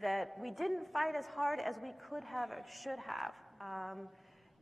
that we didn't fight as hard as we could have or should have, um,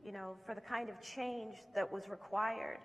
you know, for the kind of change that was required.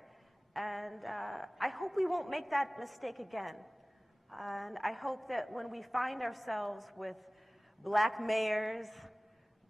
And uh, I hope we won't make that mistake again. And I hope that when we find ourselves with black mayors,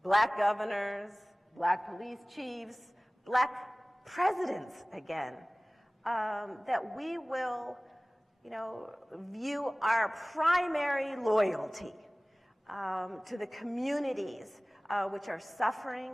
black governors, black police chiefs, black presidents again, um, that we will, you know, view our primary loyalty um, to the communities uh, which are suffering,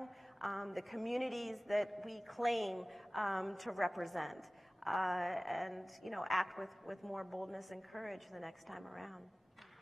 um, the communities that we claim um, to represent, uh, and you know, act with, with more boldness and courage the next time around.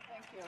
Thank you.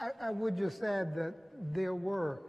I, I would just add that there were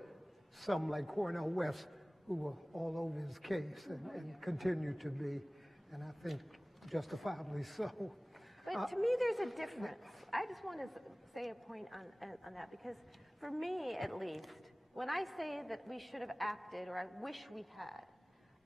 some like Cornel West who were all over his case and, and continue to be, and I think justifiably so. But to me, there's a difference. I just want to say a point on, on, on that because for me, at least, when I say that we should have acted, or I wish we had,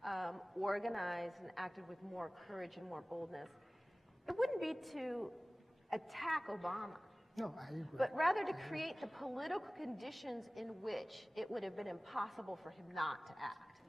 um, organized and acted with more courage and more boldness, it wouldn't be to attack Obama. No, I agree. but rather to create the political conditions in which it would have been impossible for him not to act.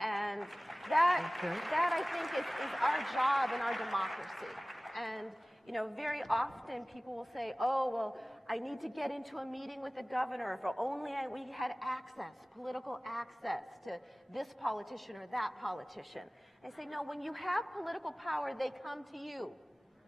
And that, Okay. that I think is, is our job in our democracy. And, you know, very often people will say, oh, well, I need to get into a meeting with the governor if only I, we had access, political access to this politician or that politician. I say, no, when you have political power, they come to you.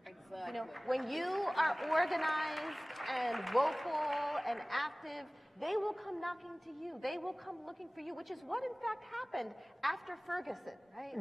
Exactly. You know, when you are organized and vocal and active, they will come knocking to you. They will come looking for you, which is what in fact happened after Ferguson, right?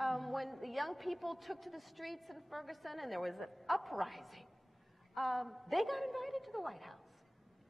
Um, when the young people took to the streets in Ferguson and there was an uprising, um, they got invited to the White House.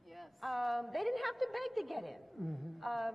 Yes. Um, they didn't have to beg to get in. Um,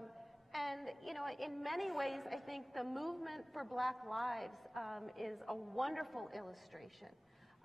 and, you know, in many ways, I think the movement for Black Lives um, is a wonderful illustration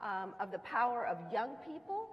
um, of the power of young people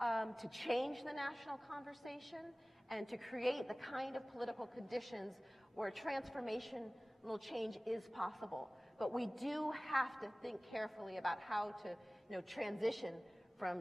um, to change the national conversation and to create the kind of political conditions where transformational change is possible. But we do have to think carefully about how to, you know, transition from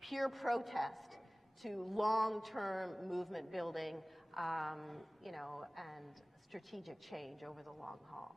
pure protest to long-term movement building, um, you know, and strategic change over the long haul.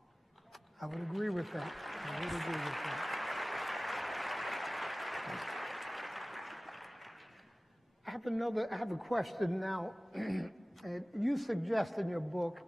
I would agree with that. I would agree with that. I have another, I have a question now. Uh, you suggest in your book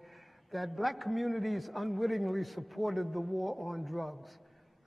that black communities unwittingly supported the war on drugs.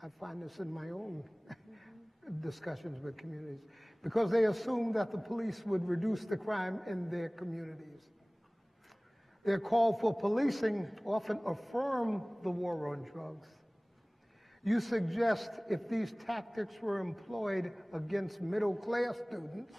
I find this in my own discussions with communities because they assumed that the police would reduce the crime in their communities. Their call for policing often affirm the war on drugs. You suggest if these tactics were employed against middle class students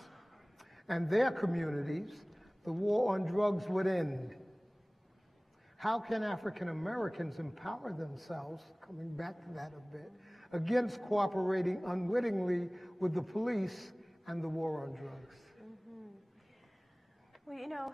and their communities, the war on drugs would end. How can African Americans empower themselves, coming back to that a bit, against cooperating unwittingly with the police and the war on drugs? Mm-hmm. Well, you know,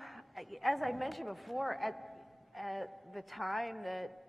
as I mentioned before, at, at the time that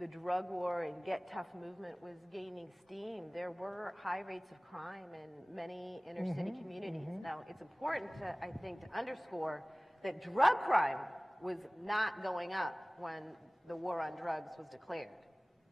the drug war and get tough movement was gaining steam, there were high rates of crime in many inner city communities. Now, it's important to, I think, to underscore that drug crime was not going up when the war on drugs was declared.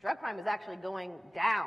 Drug crime was actually going down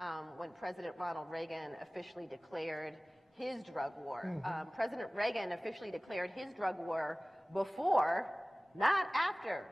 um, when President Ronald Reagan officially declared his drug war. Um, President Reagan officially declared his drug war before, not after,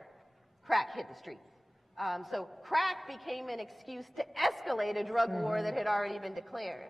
crack hit the streets. Um, so crack became an excuse to escalate a drug war that had already been declared.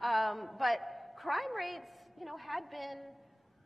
Um, but crime rates, you know, had been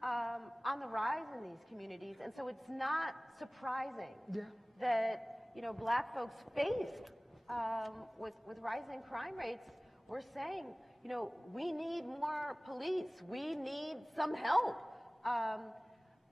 um, on the rise in these communities, and so it's not surprising Yeah. that you know black folks faced um, with with rising crime rates were saying, you know, we need more police, we need some help. Um,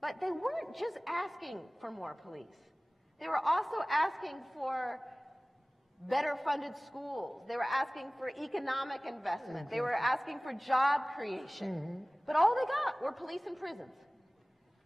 but they weren't just asking for more police; they were also asking for better funded schools. They were asking for economic investment. They were asking for job creation. But all they got were police and prisons.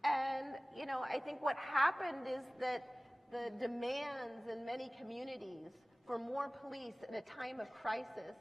And, you know, I think what happened is that the demands in many communities for more police in a time of crisis,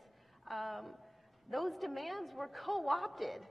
um, those demands were co-opted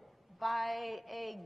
by a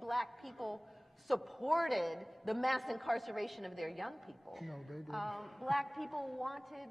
black people supported the mass incarceration of their young people. No, they didn't. Um, black people wanted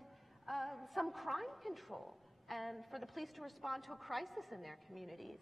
um, some crime control and for the police to respond to a crisis in their communities.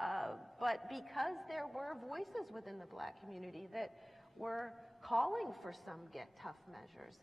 Uh, but because there were voices within the black community that were calling for some get tough measures,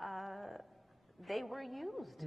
uh, they were used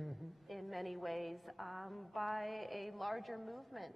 in many ways um, by a larger movement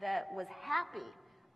that was happy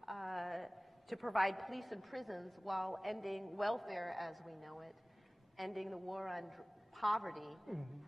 uh, to provide police and prisons while ending welfare as we know it, ending the war on poverty,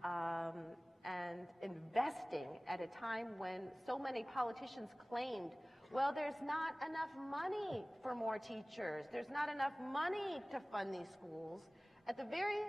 um, and investing at a time when so many politicians claimed, well, there's not enough money for more teachers, there's not enough money to fund these schools. At the very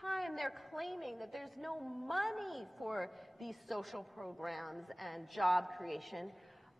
time they're claiming that there's no money for these social programs and job creation,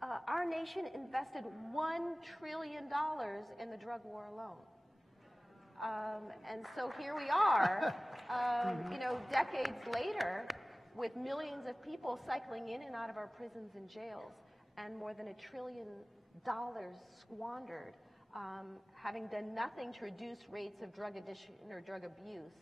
uh, our nation invested $1 trillion in the drug war alone. Um, and so here we are, um, you know, decades later, with millions of people cycling in and out of our prisons and jails, and more than a trillion dollars squandered, um, having done nothing to reduce rates of drug addiction or drug abuse,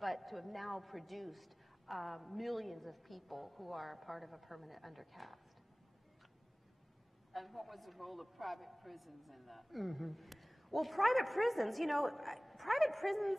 but to have now produced uh, millions of people who are part of a permanent undercaste. And what was the role of private prisons in that? Well, private prisons, you know, private prisons.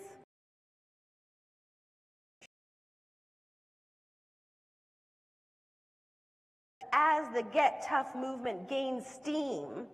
As the Get Tough movement gained steam,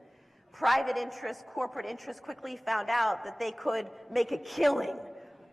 private interests, corporate interests quickly found out that they could make a killing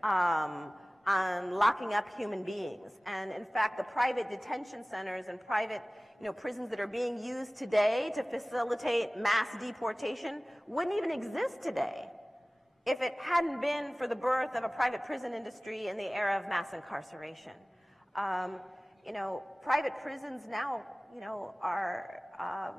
um, on locking up human beings. And in fact, the private detention centers and private you know, prisons that are being used today to facilitate mass deportation wouldn't even exist today if it hadn't been for the birth of a private prison industry in the era of mass incarceration. Um, you know, private prisons now, you know, are, um,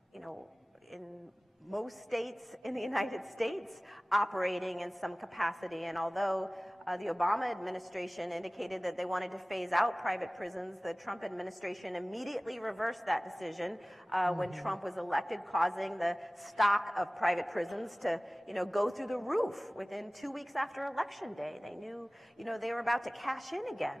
you know, in most states in the United States operating in some capacity. And although uh, the Obama administration indicated that they wanted to phase out private prisons, the Trump administration immediately reversed that decision uh, when Trump was elected, causing the stock of private prisons to, you know, go through the roof within two weeks after election day. They knew, you know, they were about to cash in again.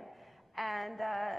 And, uh,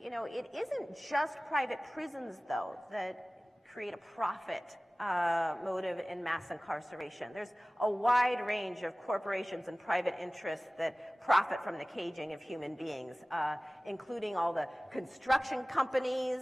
you know, it isn't just private prisons, though, that create a profit uh, motive in mass incarceration. There's a wide range of corporations and private interests that profit from the caging of human beings, uh, including all the construction companies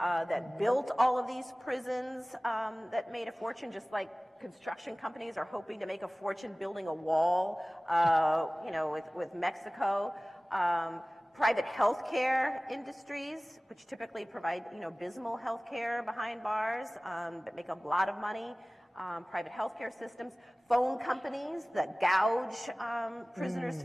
uh, that built all of these prisons um, that made a fortune, just like construction companies are hoping to make a fortune building a wall, uh, you know, with, with Mexico. Um, private healthcare industries, which typically provide, you know, abysmal healthcare behind bars, um, but make a lot of money. Um, private healthcare systems, phone companies that gouge um, prisoners'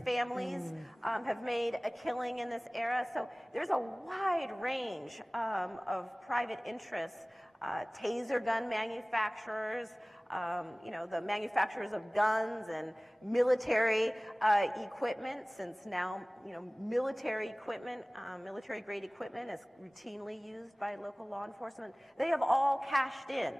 families um, have made a killing in this era. So there's a wide range um, of private interests. Uh, taser gun manufacturers, um, you know, the manufacturers of guns and military uh, equipment, since now, you know, military equipment, um, military grade equipment is routinely used by local law enforcement. They have all cashed in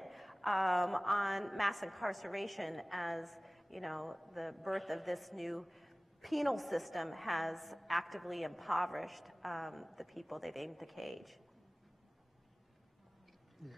um, on mass incarceration as, you know, the birth of this new penal system has actively impoverished um, the people they've aimed to cage. Yeah.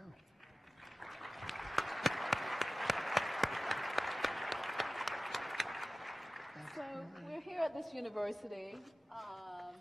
So we're here at this university, um,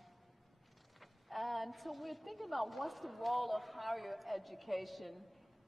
and so we're thinking about what's the role of higher education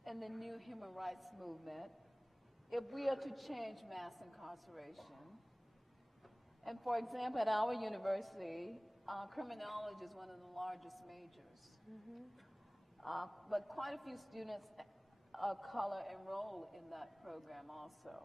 in the new human rights movement if we are to change mass incarceration. And for example, at our university, uh, criminology is one of the largest majors. Uh, but quite a few students of color enroll in that program also.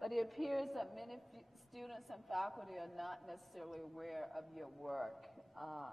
But it appears that many f- students and faculty are not necessarily aware of your work. Uh,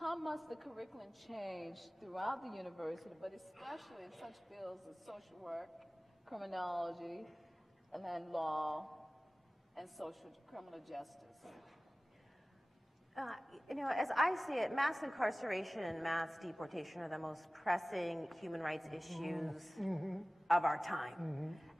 how must the curriculum change throughout the university, but especially in such fields as social work, criminology, and then law, and social criminal justice? Uh, you know, as I see it, mass incarceration and mass deportation are the most pressing human rights issues of our time.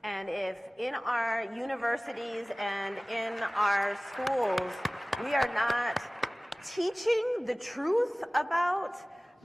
And if in our universities and in our schools we are not teaching the truth about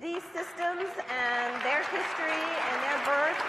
these systems and their history and their birth,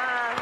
um,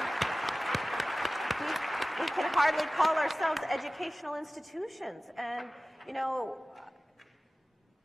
we, we can hardly call ourselves educational institutions. And, you know,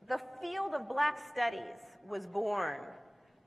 the field of black studies was born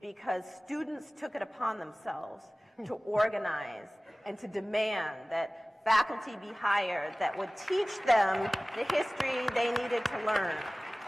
because students took it upon themselves to organize and to demand that faculty be hired that would teach them the history they needed to learn.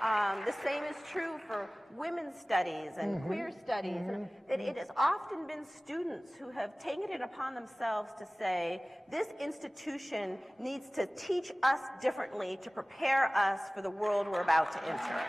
Um, the same is true for women's studies and queer studies. and That it has often been students who have taken it upon themselves to say, this institution needs to teach us differently to prepare us for the world we're about to enter.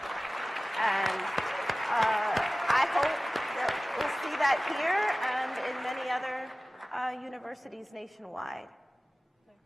And uh, I hope that we'll see that here and in many other uh, universities nationwide. Thank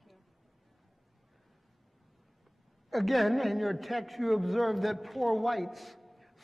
you. Again, in your text, you observe that poor whites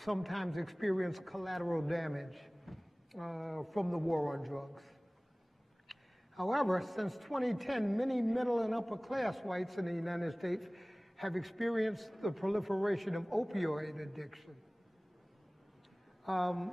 sometimes experience collateral damage uh, from the war on drugs. However, since 2010, many middle and upper class whites in the United States have experienced the proliferation of opioid addiction. Um,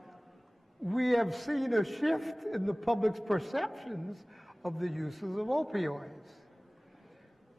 we have seen a shift in the public's perceptions of the uses of opioids.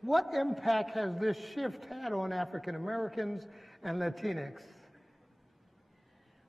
What impact has this shift had on African Americans and Latinx?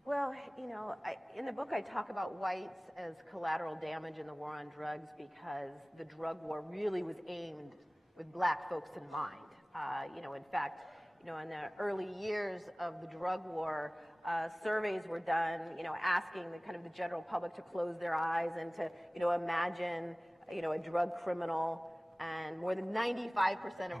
Well, you know, I, in the book I talk about whites as collateral damage in the war on drugs because the drug war really was aimed with black folks in mind. Uh, you know, in fact, you know, in the early years of the drug war, uh, surveys were done, you know, asking the kind of the general public to close their eyes and to, you know, imagine, you know, a drug criminal. And more than 95% of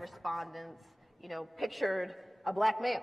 respondents, you know, pictured a black male.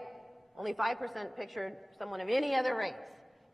Only 5% pictured someone of any other race.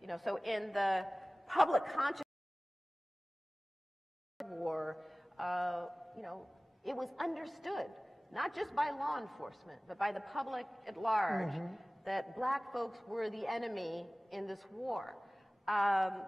You know, so in the public consciousness war, uh, you know, it was understood, not just by law enforcement, but by the public at large, that black folks were the enemy in this war. Um,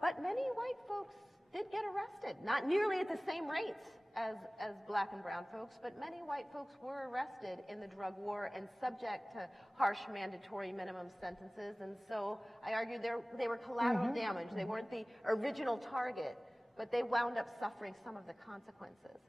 but many white folks did get arrested, not nearly at the same rates as, as black and brown folks, but many white folks were arrested in the drug war and subject to harsh mandatory minimum sentences. And so I argue they were collateral damage. They weren't the original target, but they wound up suffering some of the consequences.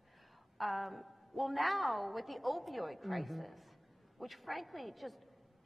Um, well, now with the opioid crisis, which frankly just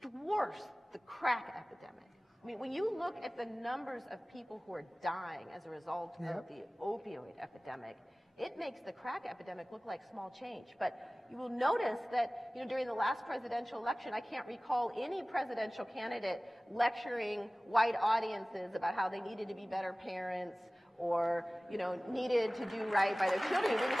dwarfs the crack epidemic. I mean, when you look at the numbers of people who are dying as a result of the opioid epidemic, it makes the crack epidemic look like small change. But you will notice that, you know, during the last presidential election, I can't recall any presidential candidate lecturing white audiences about how they needed to be better parents or, you know, needed to do right by their children. You didn't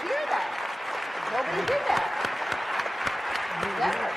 hear that. Nobody did that. Never.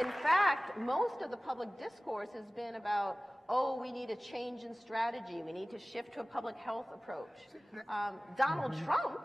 In fact, most of the public discourse has been about, oh, we need a change in strategy. We need to shift to a public health approach. Um, Donald Trump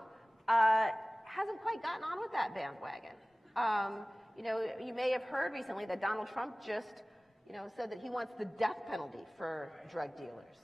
uh, hasn't quite gotten on with that bandwagon. Um, you know, you may have heard recently that Donald Trump just, you know, said that he wants the death penalty for drug dealers,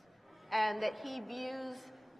and that he views,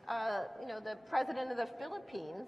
uh, you know, the president of the Philippines,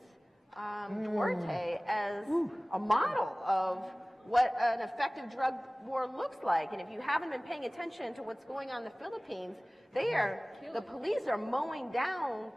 um, Duterte, as a model of what an effective drug war looks like. And if you haven't been paying attention to what's going on in the Philippines, they are, the police are mowing down,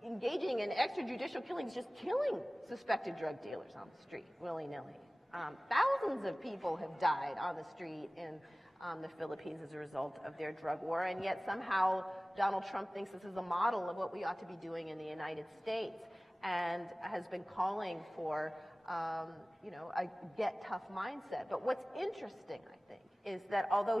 engaging in extrajudicial killings, just killing suspected drug dealers on the street, willy-nilly. Um, thousands of people have died on the street in um, the Philippines as a result of their drug war, and yet somehow Donald Trump thinks this is a model of what we ought to be doing in the United States, and has been calling for, um, you know, a get tough mindset. But what's interesting, I think, is that although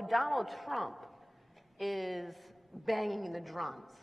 Donald Trump is banging the drums,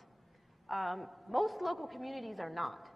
um, most local communities are not.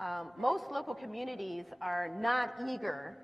Um, most local communities are not eager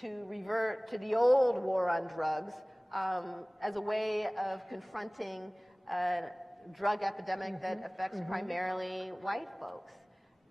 to revert to the old war on drugs um, as a way of confronting a drug epidemic that affects primarily white folks.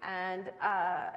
And, uh,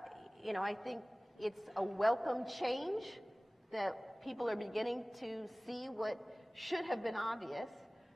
you know, I think it's a welcome change that people are beginning to see what should have been obvious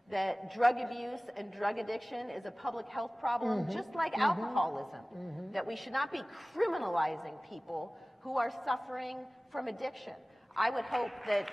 that drug abuse and drug addiction is a public health problem, mm-hmm. just like mm-hmm. alcoholism. Mm-hmm. That we should not be criminalizing people who are suffering from addiction. I would hope that,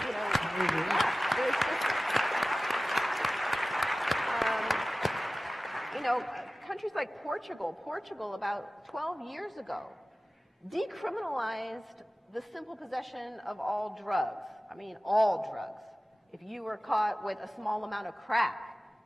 you know, yeah, there's just, um, you know, countries like Portugal, Portugal about 12 years ago, decriminalized the simple possession of all drugs. I mean, all drugs. If you were caught with a small amount of crack,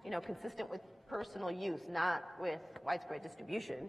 you know, consistent with personal use, not with widespread distribution,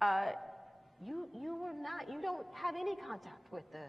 uh, you, you were not, you don't have any contact with the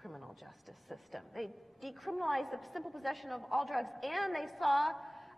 criminal justice system. They decriminalized the simple possession of all drugs, and they saw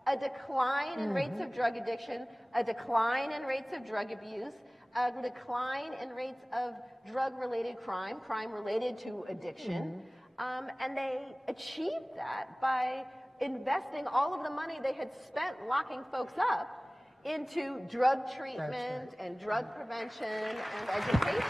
a decline in rates of drug addiction, a decline in rates of drug abuse, a decline in rates of drug-related crime, crime related to addiction. Um, and they achieved that by investing all of the money they had spent locking folks up into drug treatment and drug prevention and education.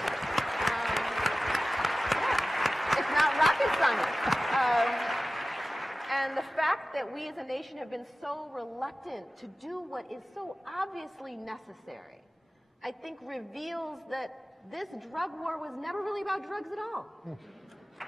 Um, not rocket science. Um, and the fact that we as a nation have been so reluctant to do what is so obviously necessary, I think reveals that this drug war was never really about drugs at all.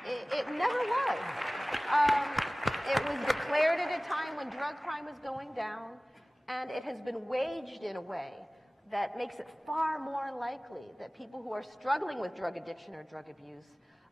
It, it never was. Um, it was declared at a time when drug crime was going down, and it has been waged in a way that makes it far more likely that people who are struggling with drug addiction or drug abuse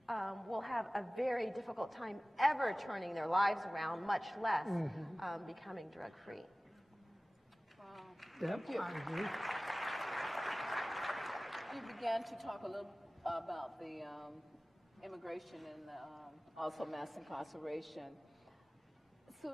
um, will have a very difficult time ever turning their lives around, much less um, becoming drug free. Yep, I agree. You began to talk a little about the um, immigration and um, also mass incarceration. So,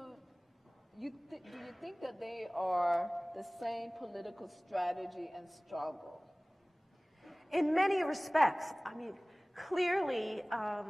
you th- do you think that they are the same political strategy and struggle? In many respects, I mean, clearly, um,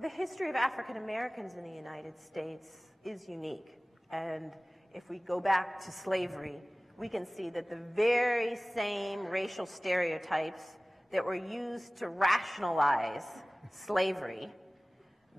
the history of African Americans in the United States is unique. And if we go back to slavery, we can see that the very same racial stereotypes that were used to rationalize slavery,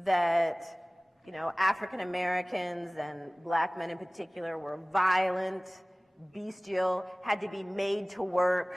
that, you know, African Americans and black men in particular were violent, bestial, had to be made to work,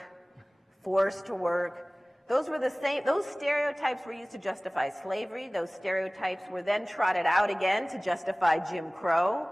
forced to work. Those were the same, those stereotypes were used to justify slavery. Those stereotypes were then trotted out again to justify Jim Crow.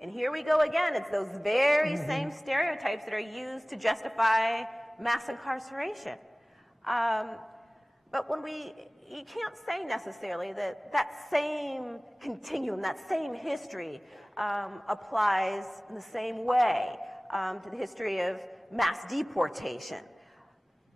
And here we go again. It's those very same stereotypes that are used to justify mass incarceration. Um, but when we, you can't say necessarily that that same continuum, that same history um, applies in the same way um, to the history of mass deportation.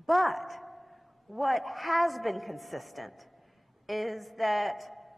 But what has been consistent is that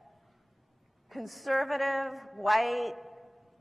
conservative, white,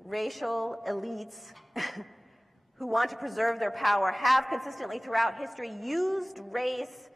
racial elites who want to preserve their power have consistently throughout history used race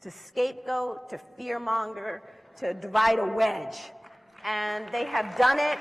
to scapegoat, to fearmonger, to divide a wedge. And they have done it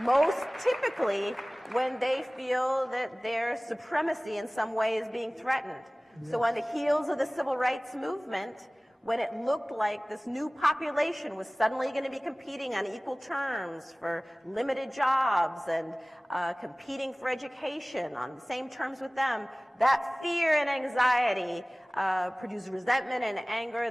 most typically when they feel that their supremacy in some way is being threatened. So on the heels of the civil rights movement, when it looked like this new population was suddenly going to be competing on equal terms for limited jobs and uh, competing for education on the same terms with them, that fear and anxiety uh, produced resentment and anger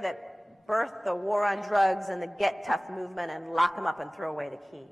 that birthed the war on drugs and the get tough movement and lock them up and throw away the key.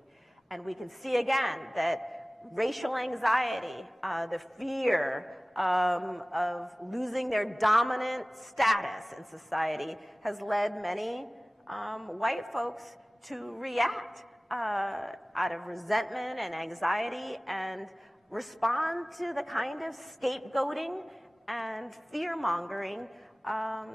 And we can see again that racial anxiety, uh, the fear um, of losing their dominant status in society has led many um, white folks to react uh, out of resentment and anxiety and respond to the kind of scapegoating and fear mongering um,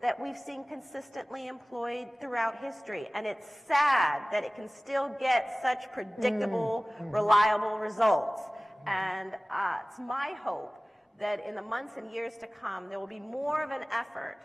that we've seen consistently employed throughout history. And it's sad that it can still get such predictable, reliable results. And uh, it's my hope that in the months and years to come, there will be more of an effort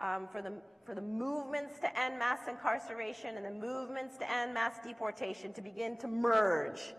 um, for, the, for the movements to end mass incarceration and the movements to end mass deportation to begin to merge.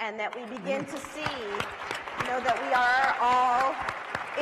And that we begin to see, you know, that we are all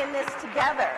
in this together.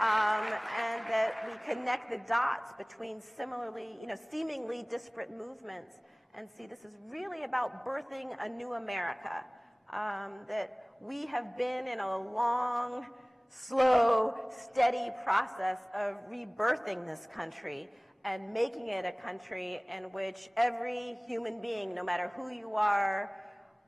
Um, and that we connect the dots between similarly, you know, seemingly disparate movements and see this is really about birthing a new America. Um, that we have been in a long, slow, steady process of rebirthing this country and making it a country in which every human being, no matter who you are,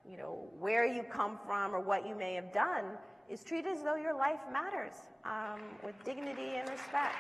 you know, where you come from or what you may have done, is treated as though your life matters um, with dignity and respect.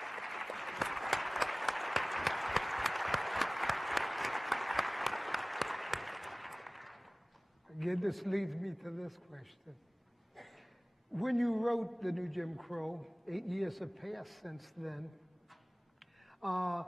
Again, this leads me to this question. When you wrote The New Jim Crow, eight years have passed since then. Uh,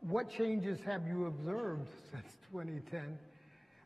what changes have you observed since 2010?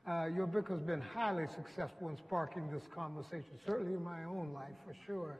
Uh, your book has been highly successful in sparking this conversation, certainly in my own life, for sure.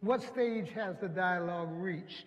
What stage has the dialogue reached?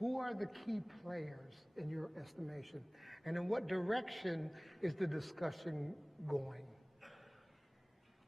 Who are the key players in your estimation? And in what direction is the discussion going?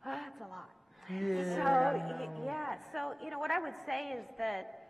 That's a lot. Yeah. So, yeah, so, you know, what I would say is that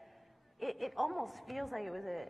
it, it almost feels like it was a,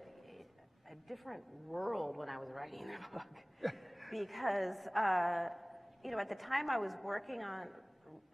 a different world when I was writing the book. because, uh, you know, at the time I was working on,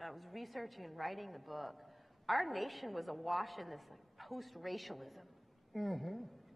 I was researching and writing the book, our nation was awash in this like, post-racialism.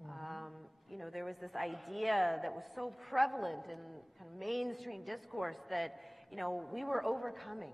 Um, you know, there was this idea that was so prevalent in kind of mainstream discourse that, you know, we were overcoming.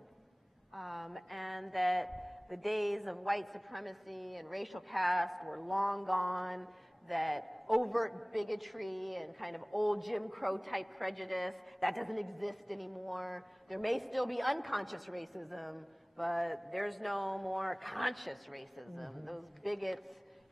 Um, and that the days of white supremacy and racial caste were long gone, that overt bigotry and kind of old Jim Crow type prejudice, that doesn't exist anymore. There may still be unconscious racism, but there's no more conscious racism. Those bigots,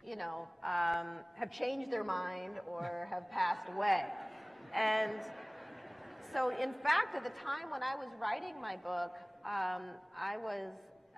you know, um, have changed their mind or have passed away. And so, in fact, at the time when I was writing my book, um, I was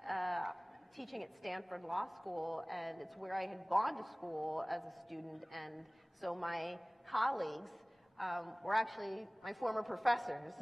uh, teaching at Stanford Law School, and it's where I had gone to school as a student. And so, my colleagues um, were actually my former professors.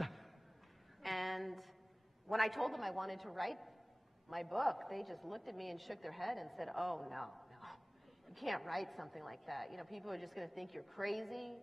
and when I told them I wanted to write my book, they just looked at me and shook their head and said, "Oh no, no, you can't write something like that. You know, people are just going to think you're crazy."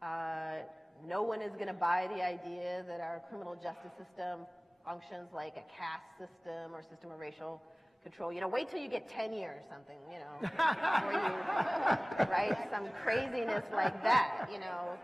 Uh, no one is going to buy the idea that our criminal justice system functions like a caste system or system of racial control. You know, wait till you get tenure or something, you know, before you write some craziness like that, you know.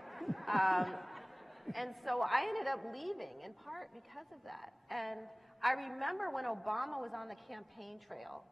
Um, and so I ended up leaving in part because of that. And I remember when Obama was on the campaign trail,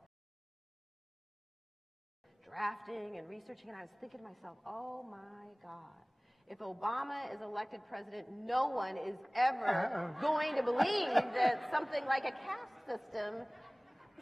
drafting and researching, and I was thinking to myself, oh my God, if Obama is elected president, no one is ever going to believe that something like a caste system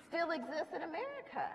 still exists in America.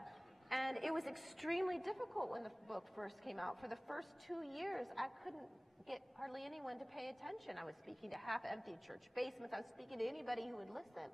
And it was extremely difficult when the book first came out. For the first two years, I couldn't get hardly anyone to pay attention. I was speaking to half-empty church basements. I was speaking to anybody who would listen.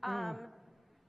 Um,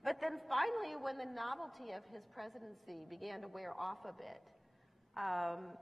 but then finally, when the novelty of his presidency began to wear off a bit, um,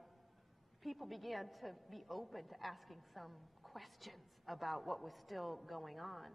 people began to be open to asking some questions about what was still going on.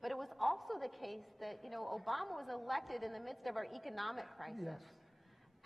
But it was also the case that, you know, Obama was elected in the midst of our economic crisis. Yes.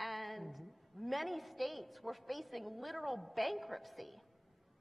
And mm-hmm. many states were facing literal bankruptcy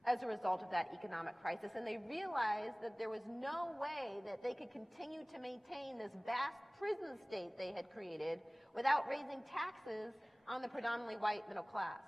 as a result of that economic crisis. And they realized that there was no way that they could continue to maintain this vast prison state they had created without raising taxes on the predominantly white middle class.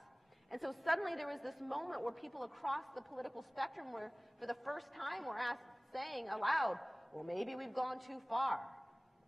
And so suddenly there was this moment where people across the political spectrum were, for the first time, were asked, saying aloud, well, maybe we've gone too far.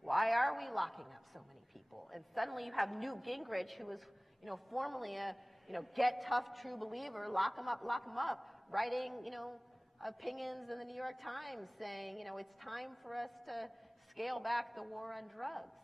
Why are we locking up so many people? And suddenly you have Newt Gingrich, who was, you know, formerly a, you know, get tough true believer, lock them up, lock them up, writing, you know, opinions in the New York Times saying, you know, it's time for us to scale back the war on drugs.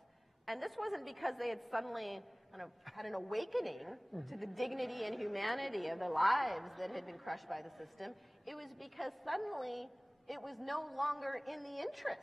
And this wasn't because they had suddenly kind of had an awakening to the dignity and humanity of the lives that had been crushed by the system. It was because suddenly it was no longer in the interest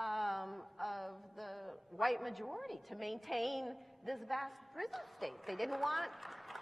um, of the white majority to maintain this vast prison state. They didn't want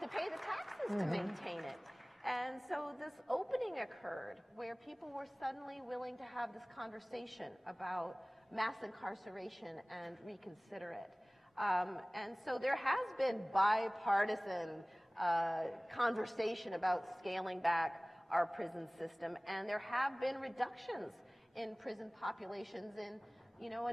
to pay the taxes to maintain it. And so this opening occurred where people were suddenly willing to have this conversation about mass incarceration and reconsider it. Um, and so there has been bipartisan uh, conversation about scaling back our prison system, and there have been reductions in prison populations in you know, a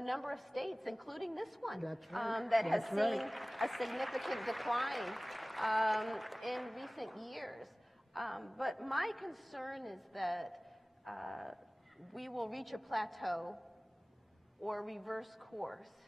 number of states, including this one, right. um, that has That's right. seen a significant decline um, in recent years. Um, but my concern is that uh, we will reach a plateau or reverse course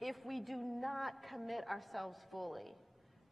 if we do not commit ourselves fully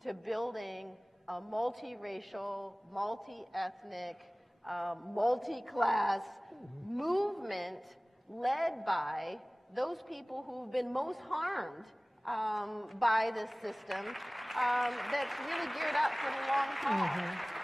to building a multiracial, multi-ethnic, um, multi-class movement led by those people who've been most harmed um, by this system um, that's really geared up for the long haul.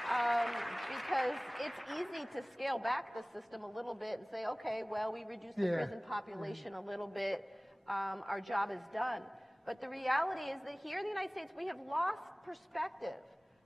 Um, because it's easy to scale back the system a little bit and say, okay, well, we reduced the Yeah. prison population a little bit, um, our job is done. But the reality is that here in the United States, we have lost perspective.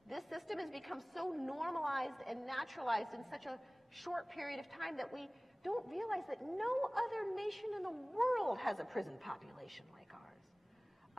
This system has become so normalized and naturalized in such a short period of time that we don't realize that no other nation in the world has a prison population like ours.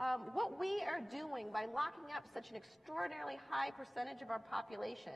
um, what we are doing by locking up such an extraordinarily high percentage of our population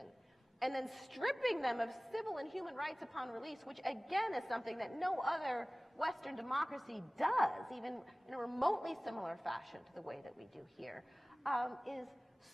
and then stripping them of civil and human rights upon release, which again is something that no other Western democracy does, even in a remotely similar fashion to the way that we do here, um, is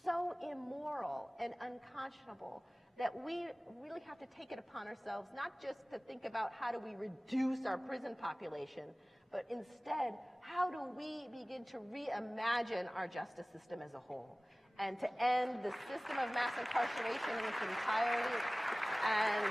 so immoral and unconscionable that we really have to take it upon ourselves not just to think about how do we reduce our prison population, but instead, how do we begin to reimagine our justice system as a whole and to end the system of mass incarceration in its entirety and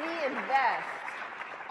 reinvest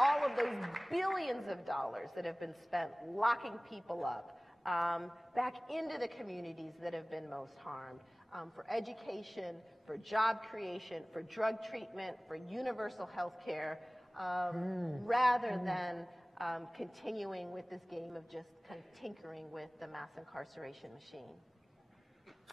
all of those billions of dollars that have been spent locking people up um, back into the communities that have been most harmed um, for education, for job creation, for drug treatment, for universal health care, um, rather than um, continuing with this game of just kind of tinkering with the mass incarceration machine.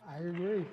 I agree.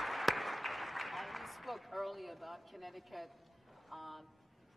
Uh, You spoke earlier about Connecticut um,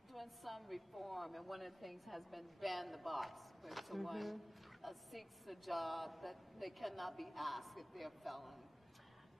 doing some reform, and one of the things has been ban the box, where someone uh, seeks a job that they cannot be asked if they're a felon.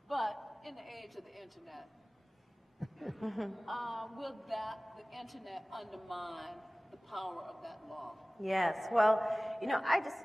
But in the age of the internet, uh, will that, the internet undermine the power of that law? Yes, well, you know, I just,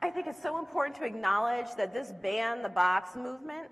I think it's so important to acknowledge that this ban the box movement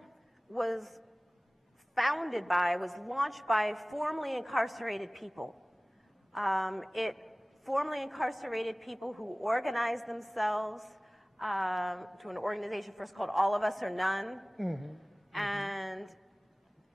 was founded by, was launched by formerly incarcerated people. Um, it formerly incarcerated people who organized themselves um, to an organization first called All of Us or None, and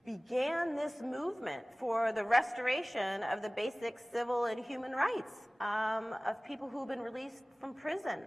began this movement for the restoration of the basic civil and human rights um, of people who've been released from prison.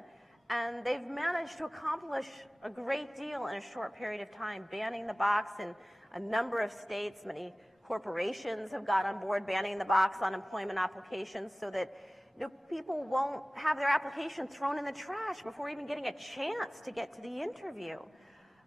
And they've managed to accomplish a great deal in a short period of time, banning the box in a number of states. Many corporations have got on board banning the box on employment applications so that you know, people won't have their application thrown in the trash before even getting a chance to get to the interview.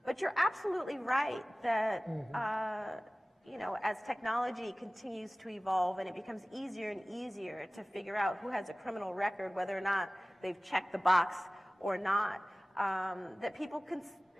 But you're absolutely right that, uh, you know, as technology continues to evolve and it becomes easier and easier to figure out who has a criminal record, whether or not they've checked the box or not, um, that people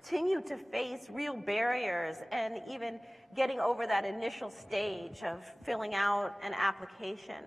continue to face real barriers and even getting over that initial stage of filling out an application.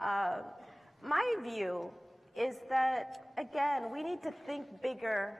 Uh, my view is that, again, we need to think bigger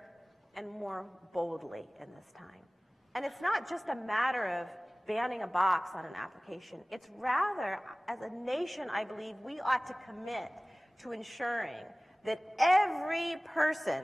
and more boldly in this time. And it's not just a matter of banning a box on an application. It's rather, as a nation, I believe we ought to commit to ensuring that every person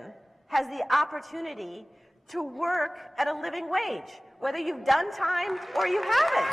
has the opportunity to work at a living wage, whether you've done time or you haven't.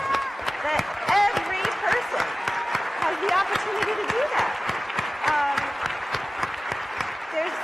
That every person has the opportunity to do that. Um, there's,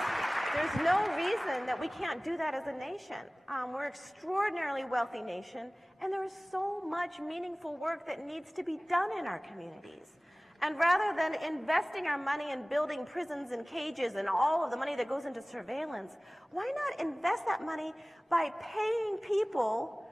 there's no reason that we can't do that as a nation. Um, we're an extraordinarily wealthy nation, and there is so much meaningful work that needs to be done in our communities. And rather than investing our money in building prisons and cages and all of the money that goes into surveillance, why not invest that money by paying people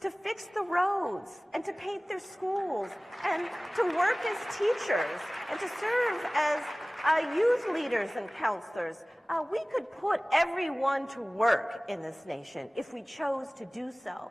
to fix the roads and to paint their schools and to work as teachers and to serve as uh, youth leaders and counselors. Uh, we could put everyone to work in this nation if we chose to do so.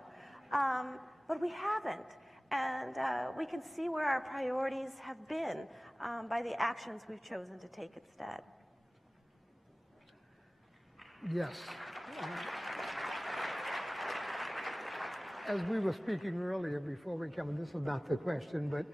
Um, but we haven't. And uh, we can see where our priorities have been um, by the actions we've chosen to take instead. Yes. As we were speaking earlier before we come, and this is not the question, but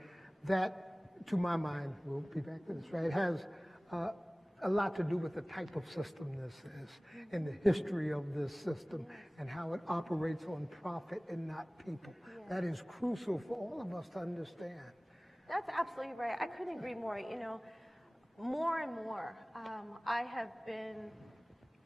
that, to my mind, we'll be back to this, right, has uh, a lot to do with the type of system this is and the history of this system and how it operates on profit and not people. That is crucial for all of us to understand. That's absolutely right. I couldn't agree more. You know, more and more, um, I have been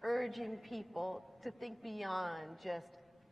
urging people to think beyond just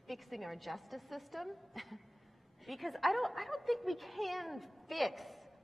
fixing our justice system, because I don't, I don't think we can fix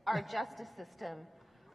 our justice system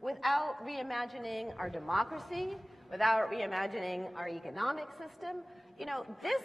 without reimagining our democracy, without reimagining our economic system. You know, this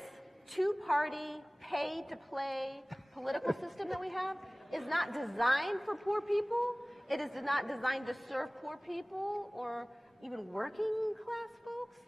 two-party, pay-to-play political system that we have is not designed for poor people. It is not designed to serve poor people or, even working class folks,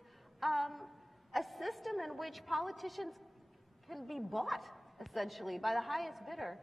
um, a system in which politicians can be bought essentially by the highest bidder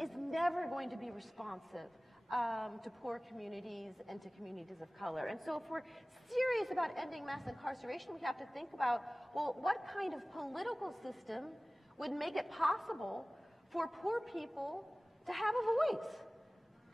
is never going to be responsive um, to poor communities and to communities of color. And so if we're serious about ending mass incarceration, we have to think about, well, what kind of political system would make it possible for poor people to have a voice?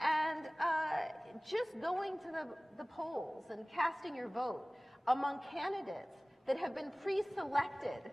And uh, just going to the, the polls and casting your vote among candidates that have been pre-selected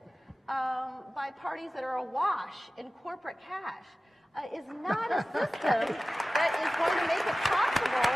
um, by parties that are awash in corporate cash uh, is not a system that is going to make it possible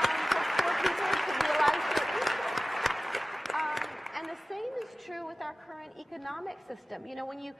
um, for poor people to realize their equal. Um, and the same is true with our current economic system. You know, when you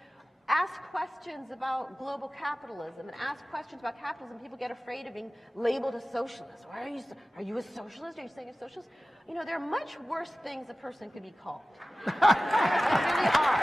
ask questions about global capitalism and ask questions about capitalism, people get afraid of being labeled a socialist. Why are you, are you a socialist? Are you saying a socialist? You know, there are much worse things a person could be called. there really are.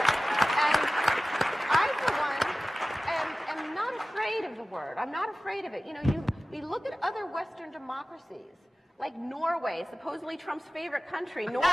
And I, for one, afraid of the word. I'm not afraid of it. You know, you, we look at other Western democracies, like Norway, supposedly Trump's favorite country, Norway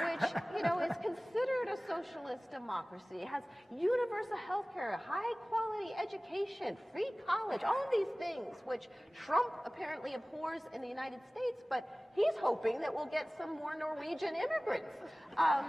which you know is considered a socialist democracy. It has universal health care, high quality education, free college, all of these things which Trump apparently abhors in the United States, but he's hoping that we'll get some more Norwegian immigrants. Um,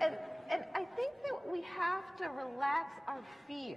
and, and I think that we have to relax our fear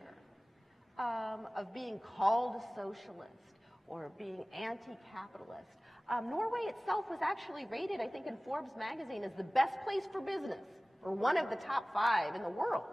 um, of being called a socialist or being anti-capitalist. Um, Norway itself was actually rated, I think, in Forbes magazine as the best place for business, or one of the top five in the world.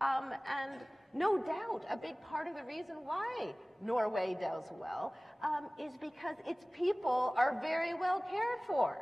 Um, and no doubt, a big part of the reason why Norway does well um, is because its people are very well cared for.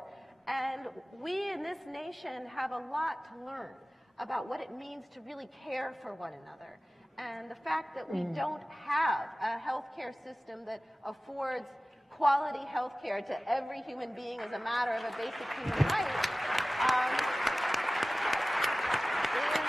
And we in this nation have a lot to learn about what it means to really care for one another. And the fact that we don't have a healthcare system that affords quality health care to every human being as a matter of a basic human right um, is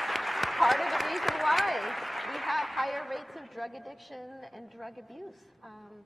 part of the reason why we have higher rates of drug addiction and drug abuse. Um,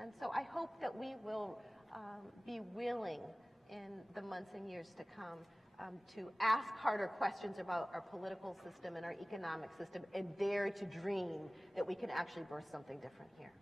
and so I hope that we will um, be willing in the months and years to come um, to ask harder questions about our political system and our economic system and dare to dream that we can actually birth something different here.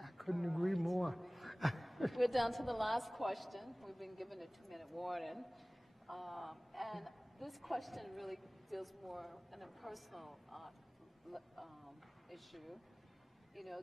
I couldn't agree more. We're down to the last question. We've been given a two-minute warning. Um, and this question really deals more in a personal uh, um, issue. You know,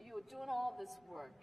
you're doing all this work.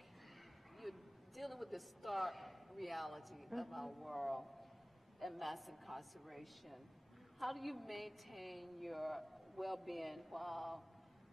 You're dealing with the stark reality of our world and mass incarceration. How do you maintain your well-being while,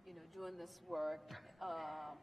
you know, doing this work? Um,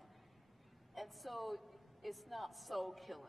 and so it's not soul killing.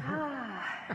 Ah,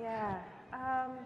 Yeah. Um,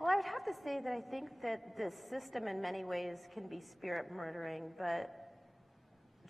well, I would have to say that I think that the system in many ways can be spirit murdering, but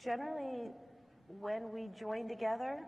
generally, when we join together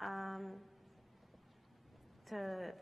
um, to,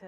to,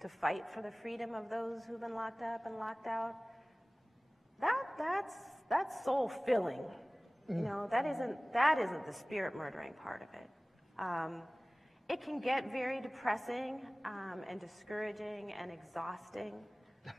to fight for the freedom of those who've been locked up and locked out, that, that's, that's soul filling. You know, that isn't, that isn't the spirit murdering part of it. Um, it can get very depressing um, and discouraging and exhausting.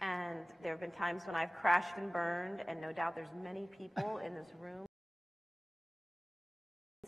And there have been times when I've crashed and burned, and no doubt there's many people in this room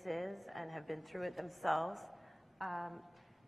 is and have been through it themselves. Um,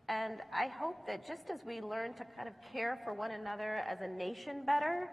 and I hope that just as we learn to kind of care for one another as a nation better,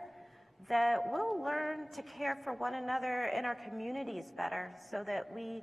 that we'll learn to care for one another in our communities better so that we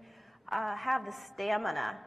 uh, have the stamina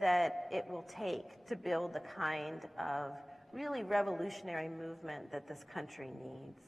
that it will take to build the kind of really revolutionary movement that this country needs.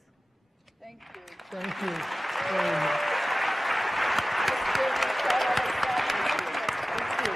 Thank you. Thank you very much. Ms. Vivian Sarah, Thank you.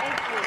Thank you.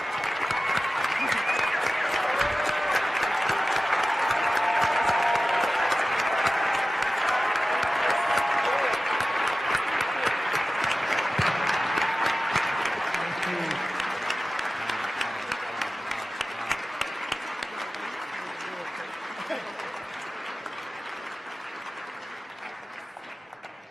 Thank you.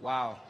Wow.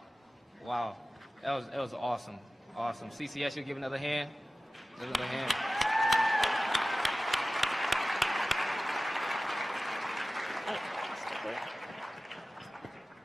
Wow, that was that was awesome, awesome. CCS, you give another hand. Give another hand.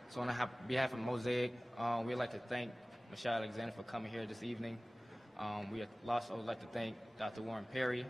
So on behalf- of Mosaic, um, we'd like to thank Michelle Alexander for coming here this evening. Um, we also would like to thank Dr. Warren Perry,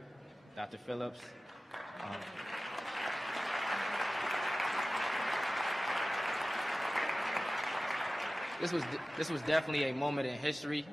Dr. Phillips. Um, this was this was definitely a moment in history.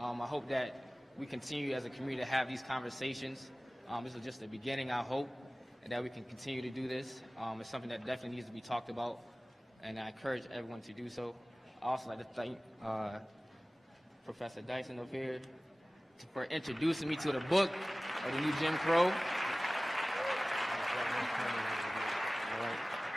Um, I hope that we continue as a community to have these conversations. Um, this is just the beginning, I hope, and that we can continue to do this. Um, it's something that definitely needs to be talked about, and I encourage everyone to do so. I also like to thank uh, Professor Dyson over here for introducing me to the book of the new Jim Crow.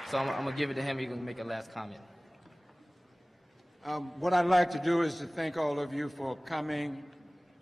So I'm, I'm gonna give it to him. He can make a last comment. Um, What I'd like to do is to thank all of you for coming,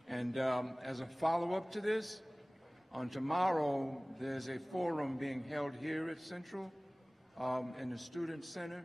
and um, as a follow-up to this, on tomorrow, there's a forum being held here at Central um, in the Student Center.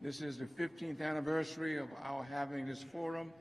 This is the 15th anniversary of our having this forum,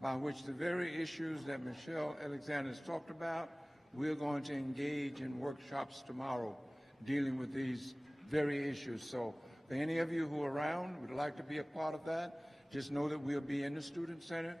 by which the very issues that Michelle Alexander has talked about, we're going to engage in workshops tomorrow dealing with these very issues. So for any of you who are around, would like to be a part of that, just know that we'll be in the Student Center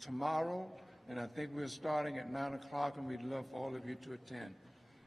tomorrow, and I think we're starting at 9 o'clock, and we'd love for all of you to attend.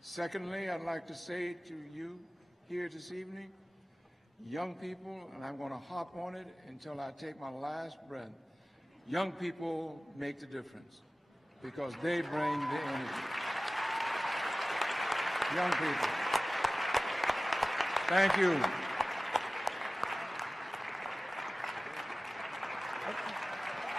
Secondly, I'd like to say to you here this evening, young people, and I'm going to hop on it until I take my last breath, young people make the difference because they bring the energy. Young people. Thank you.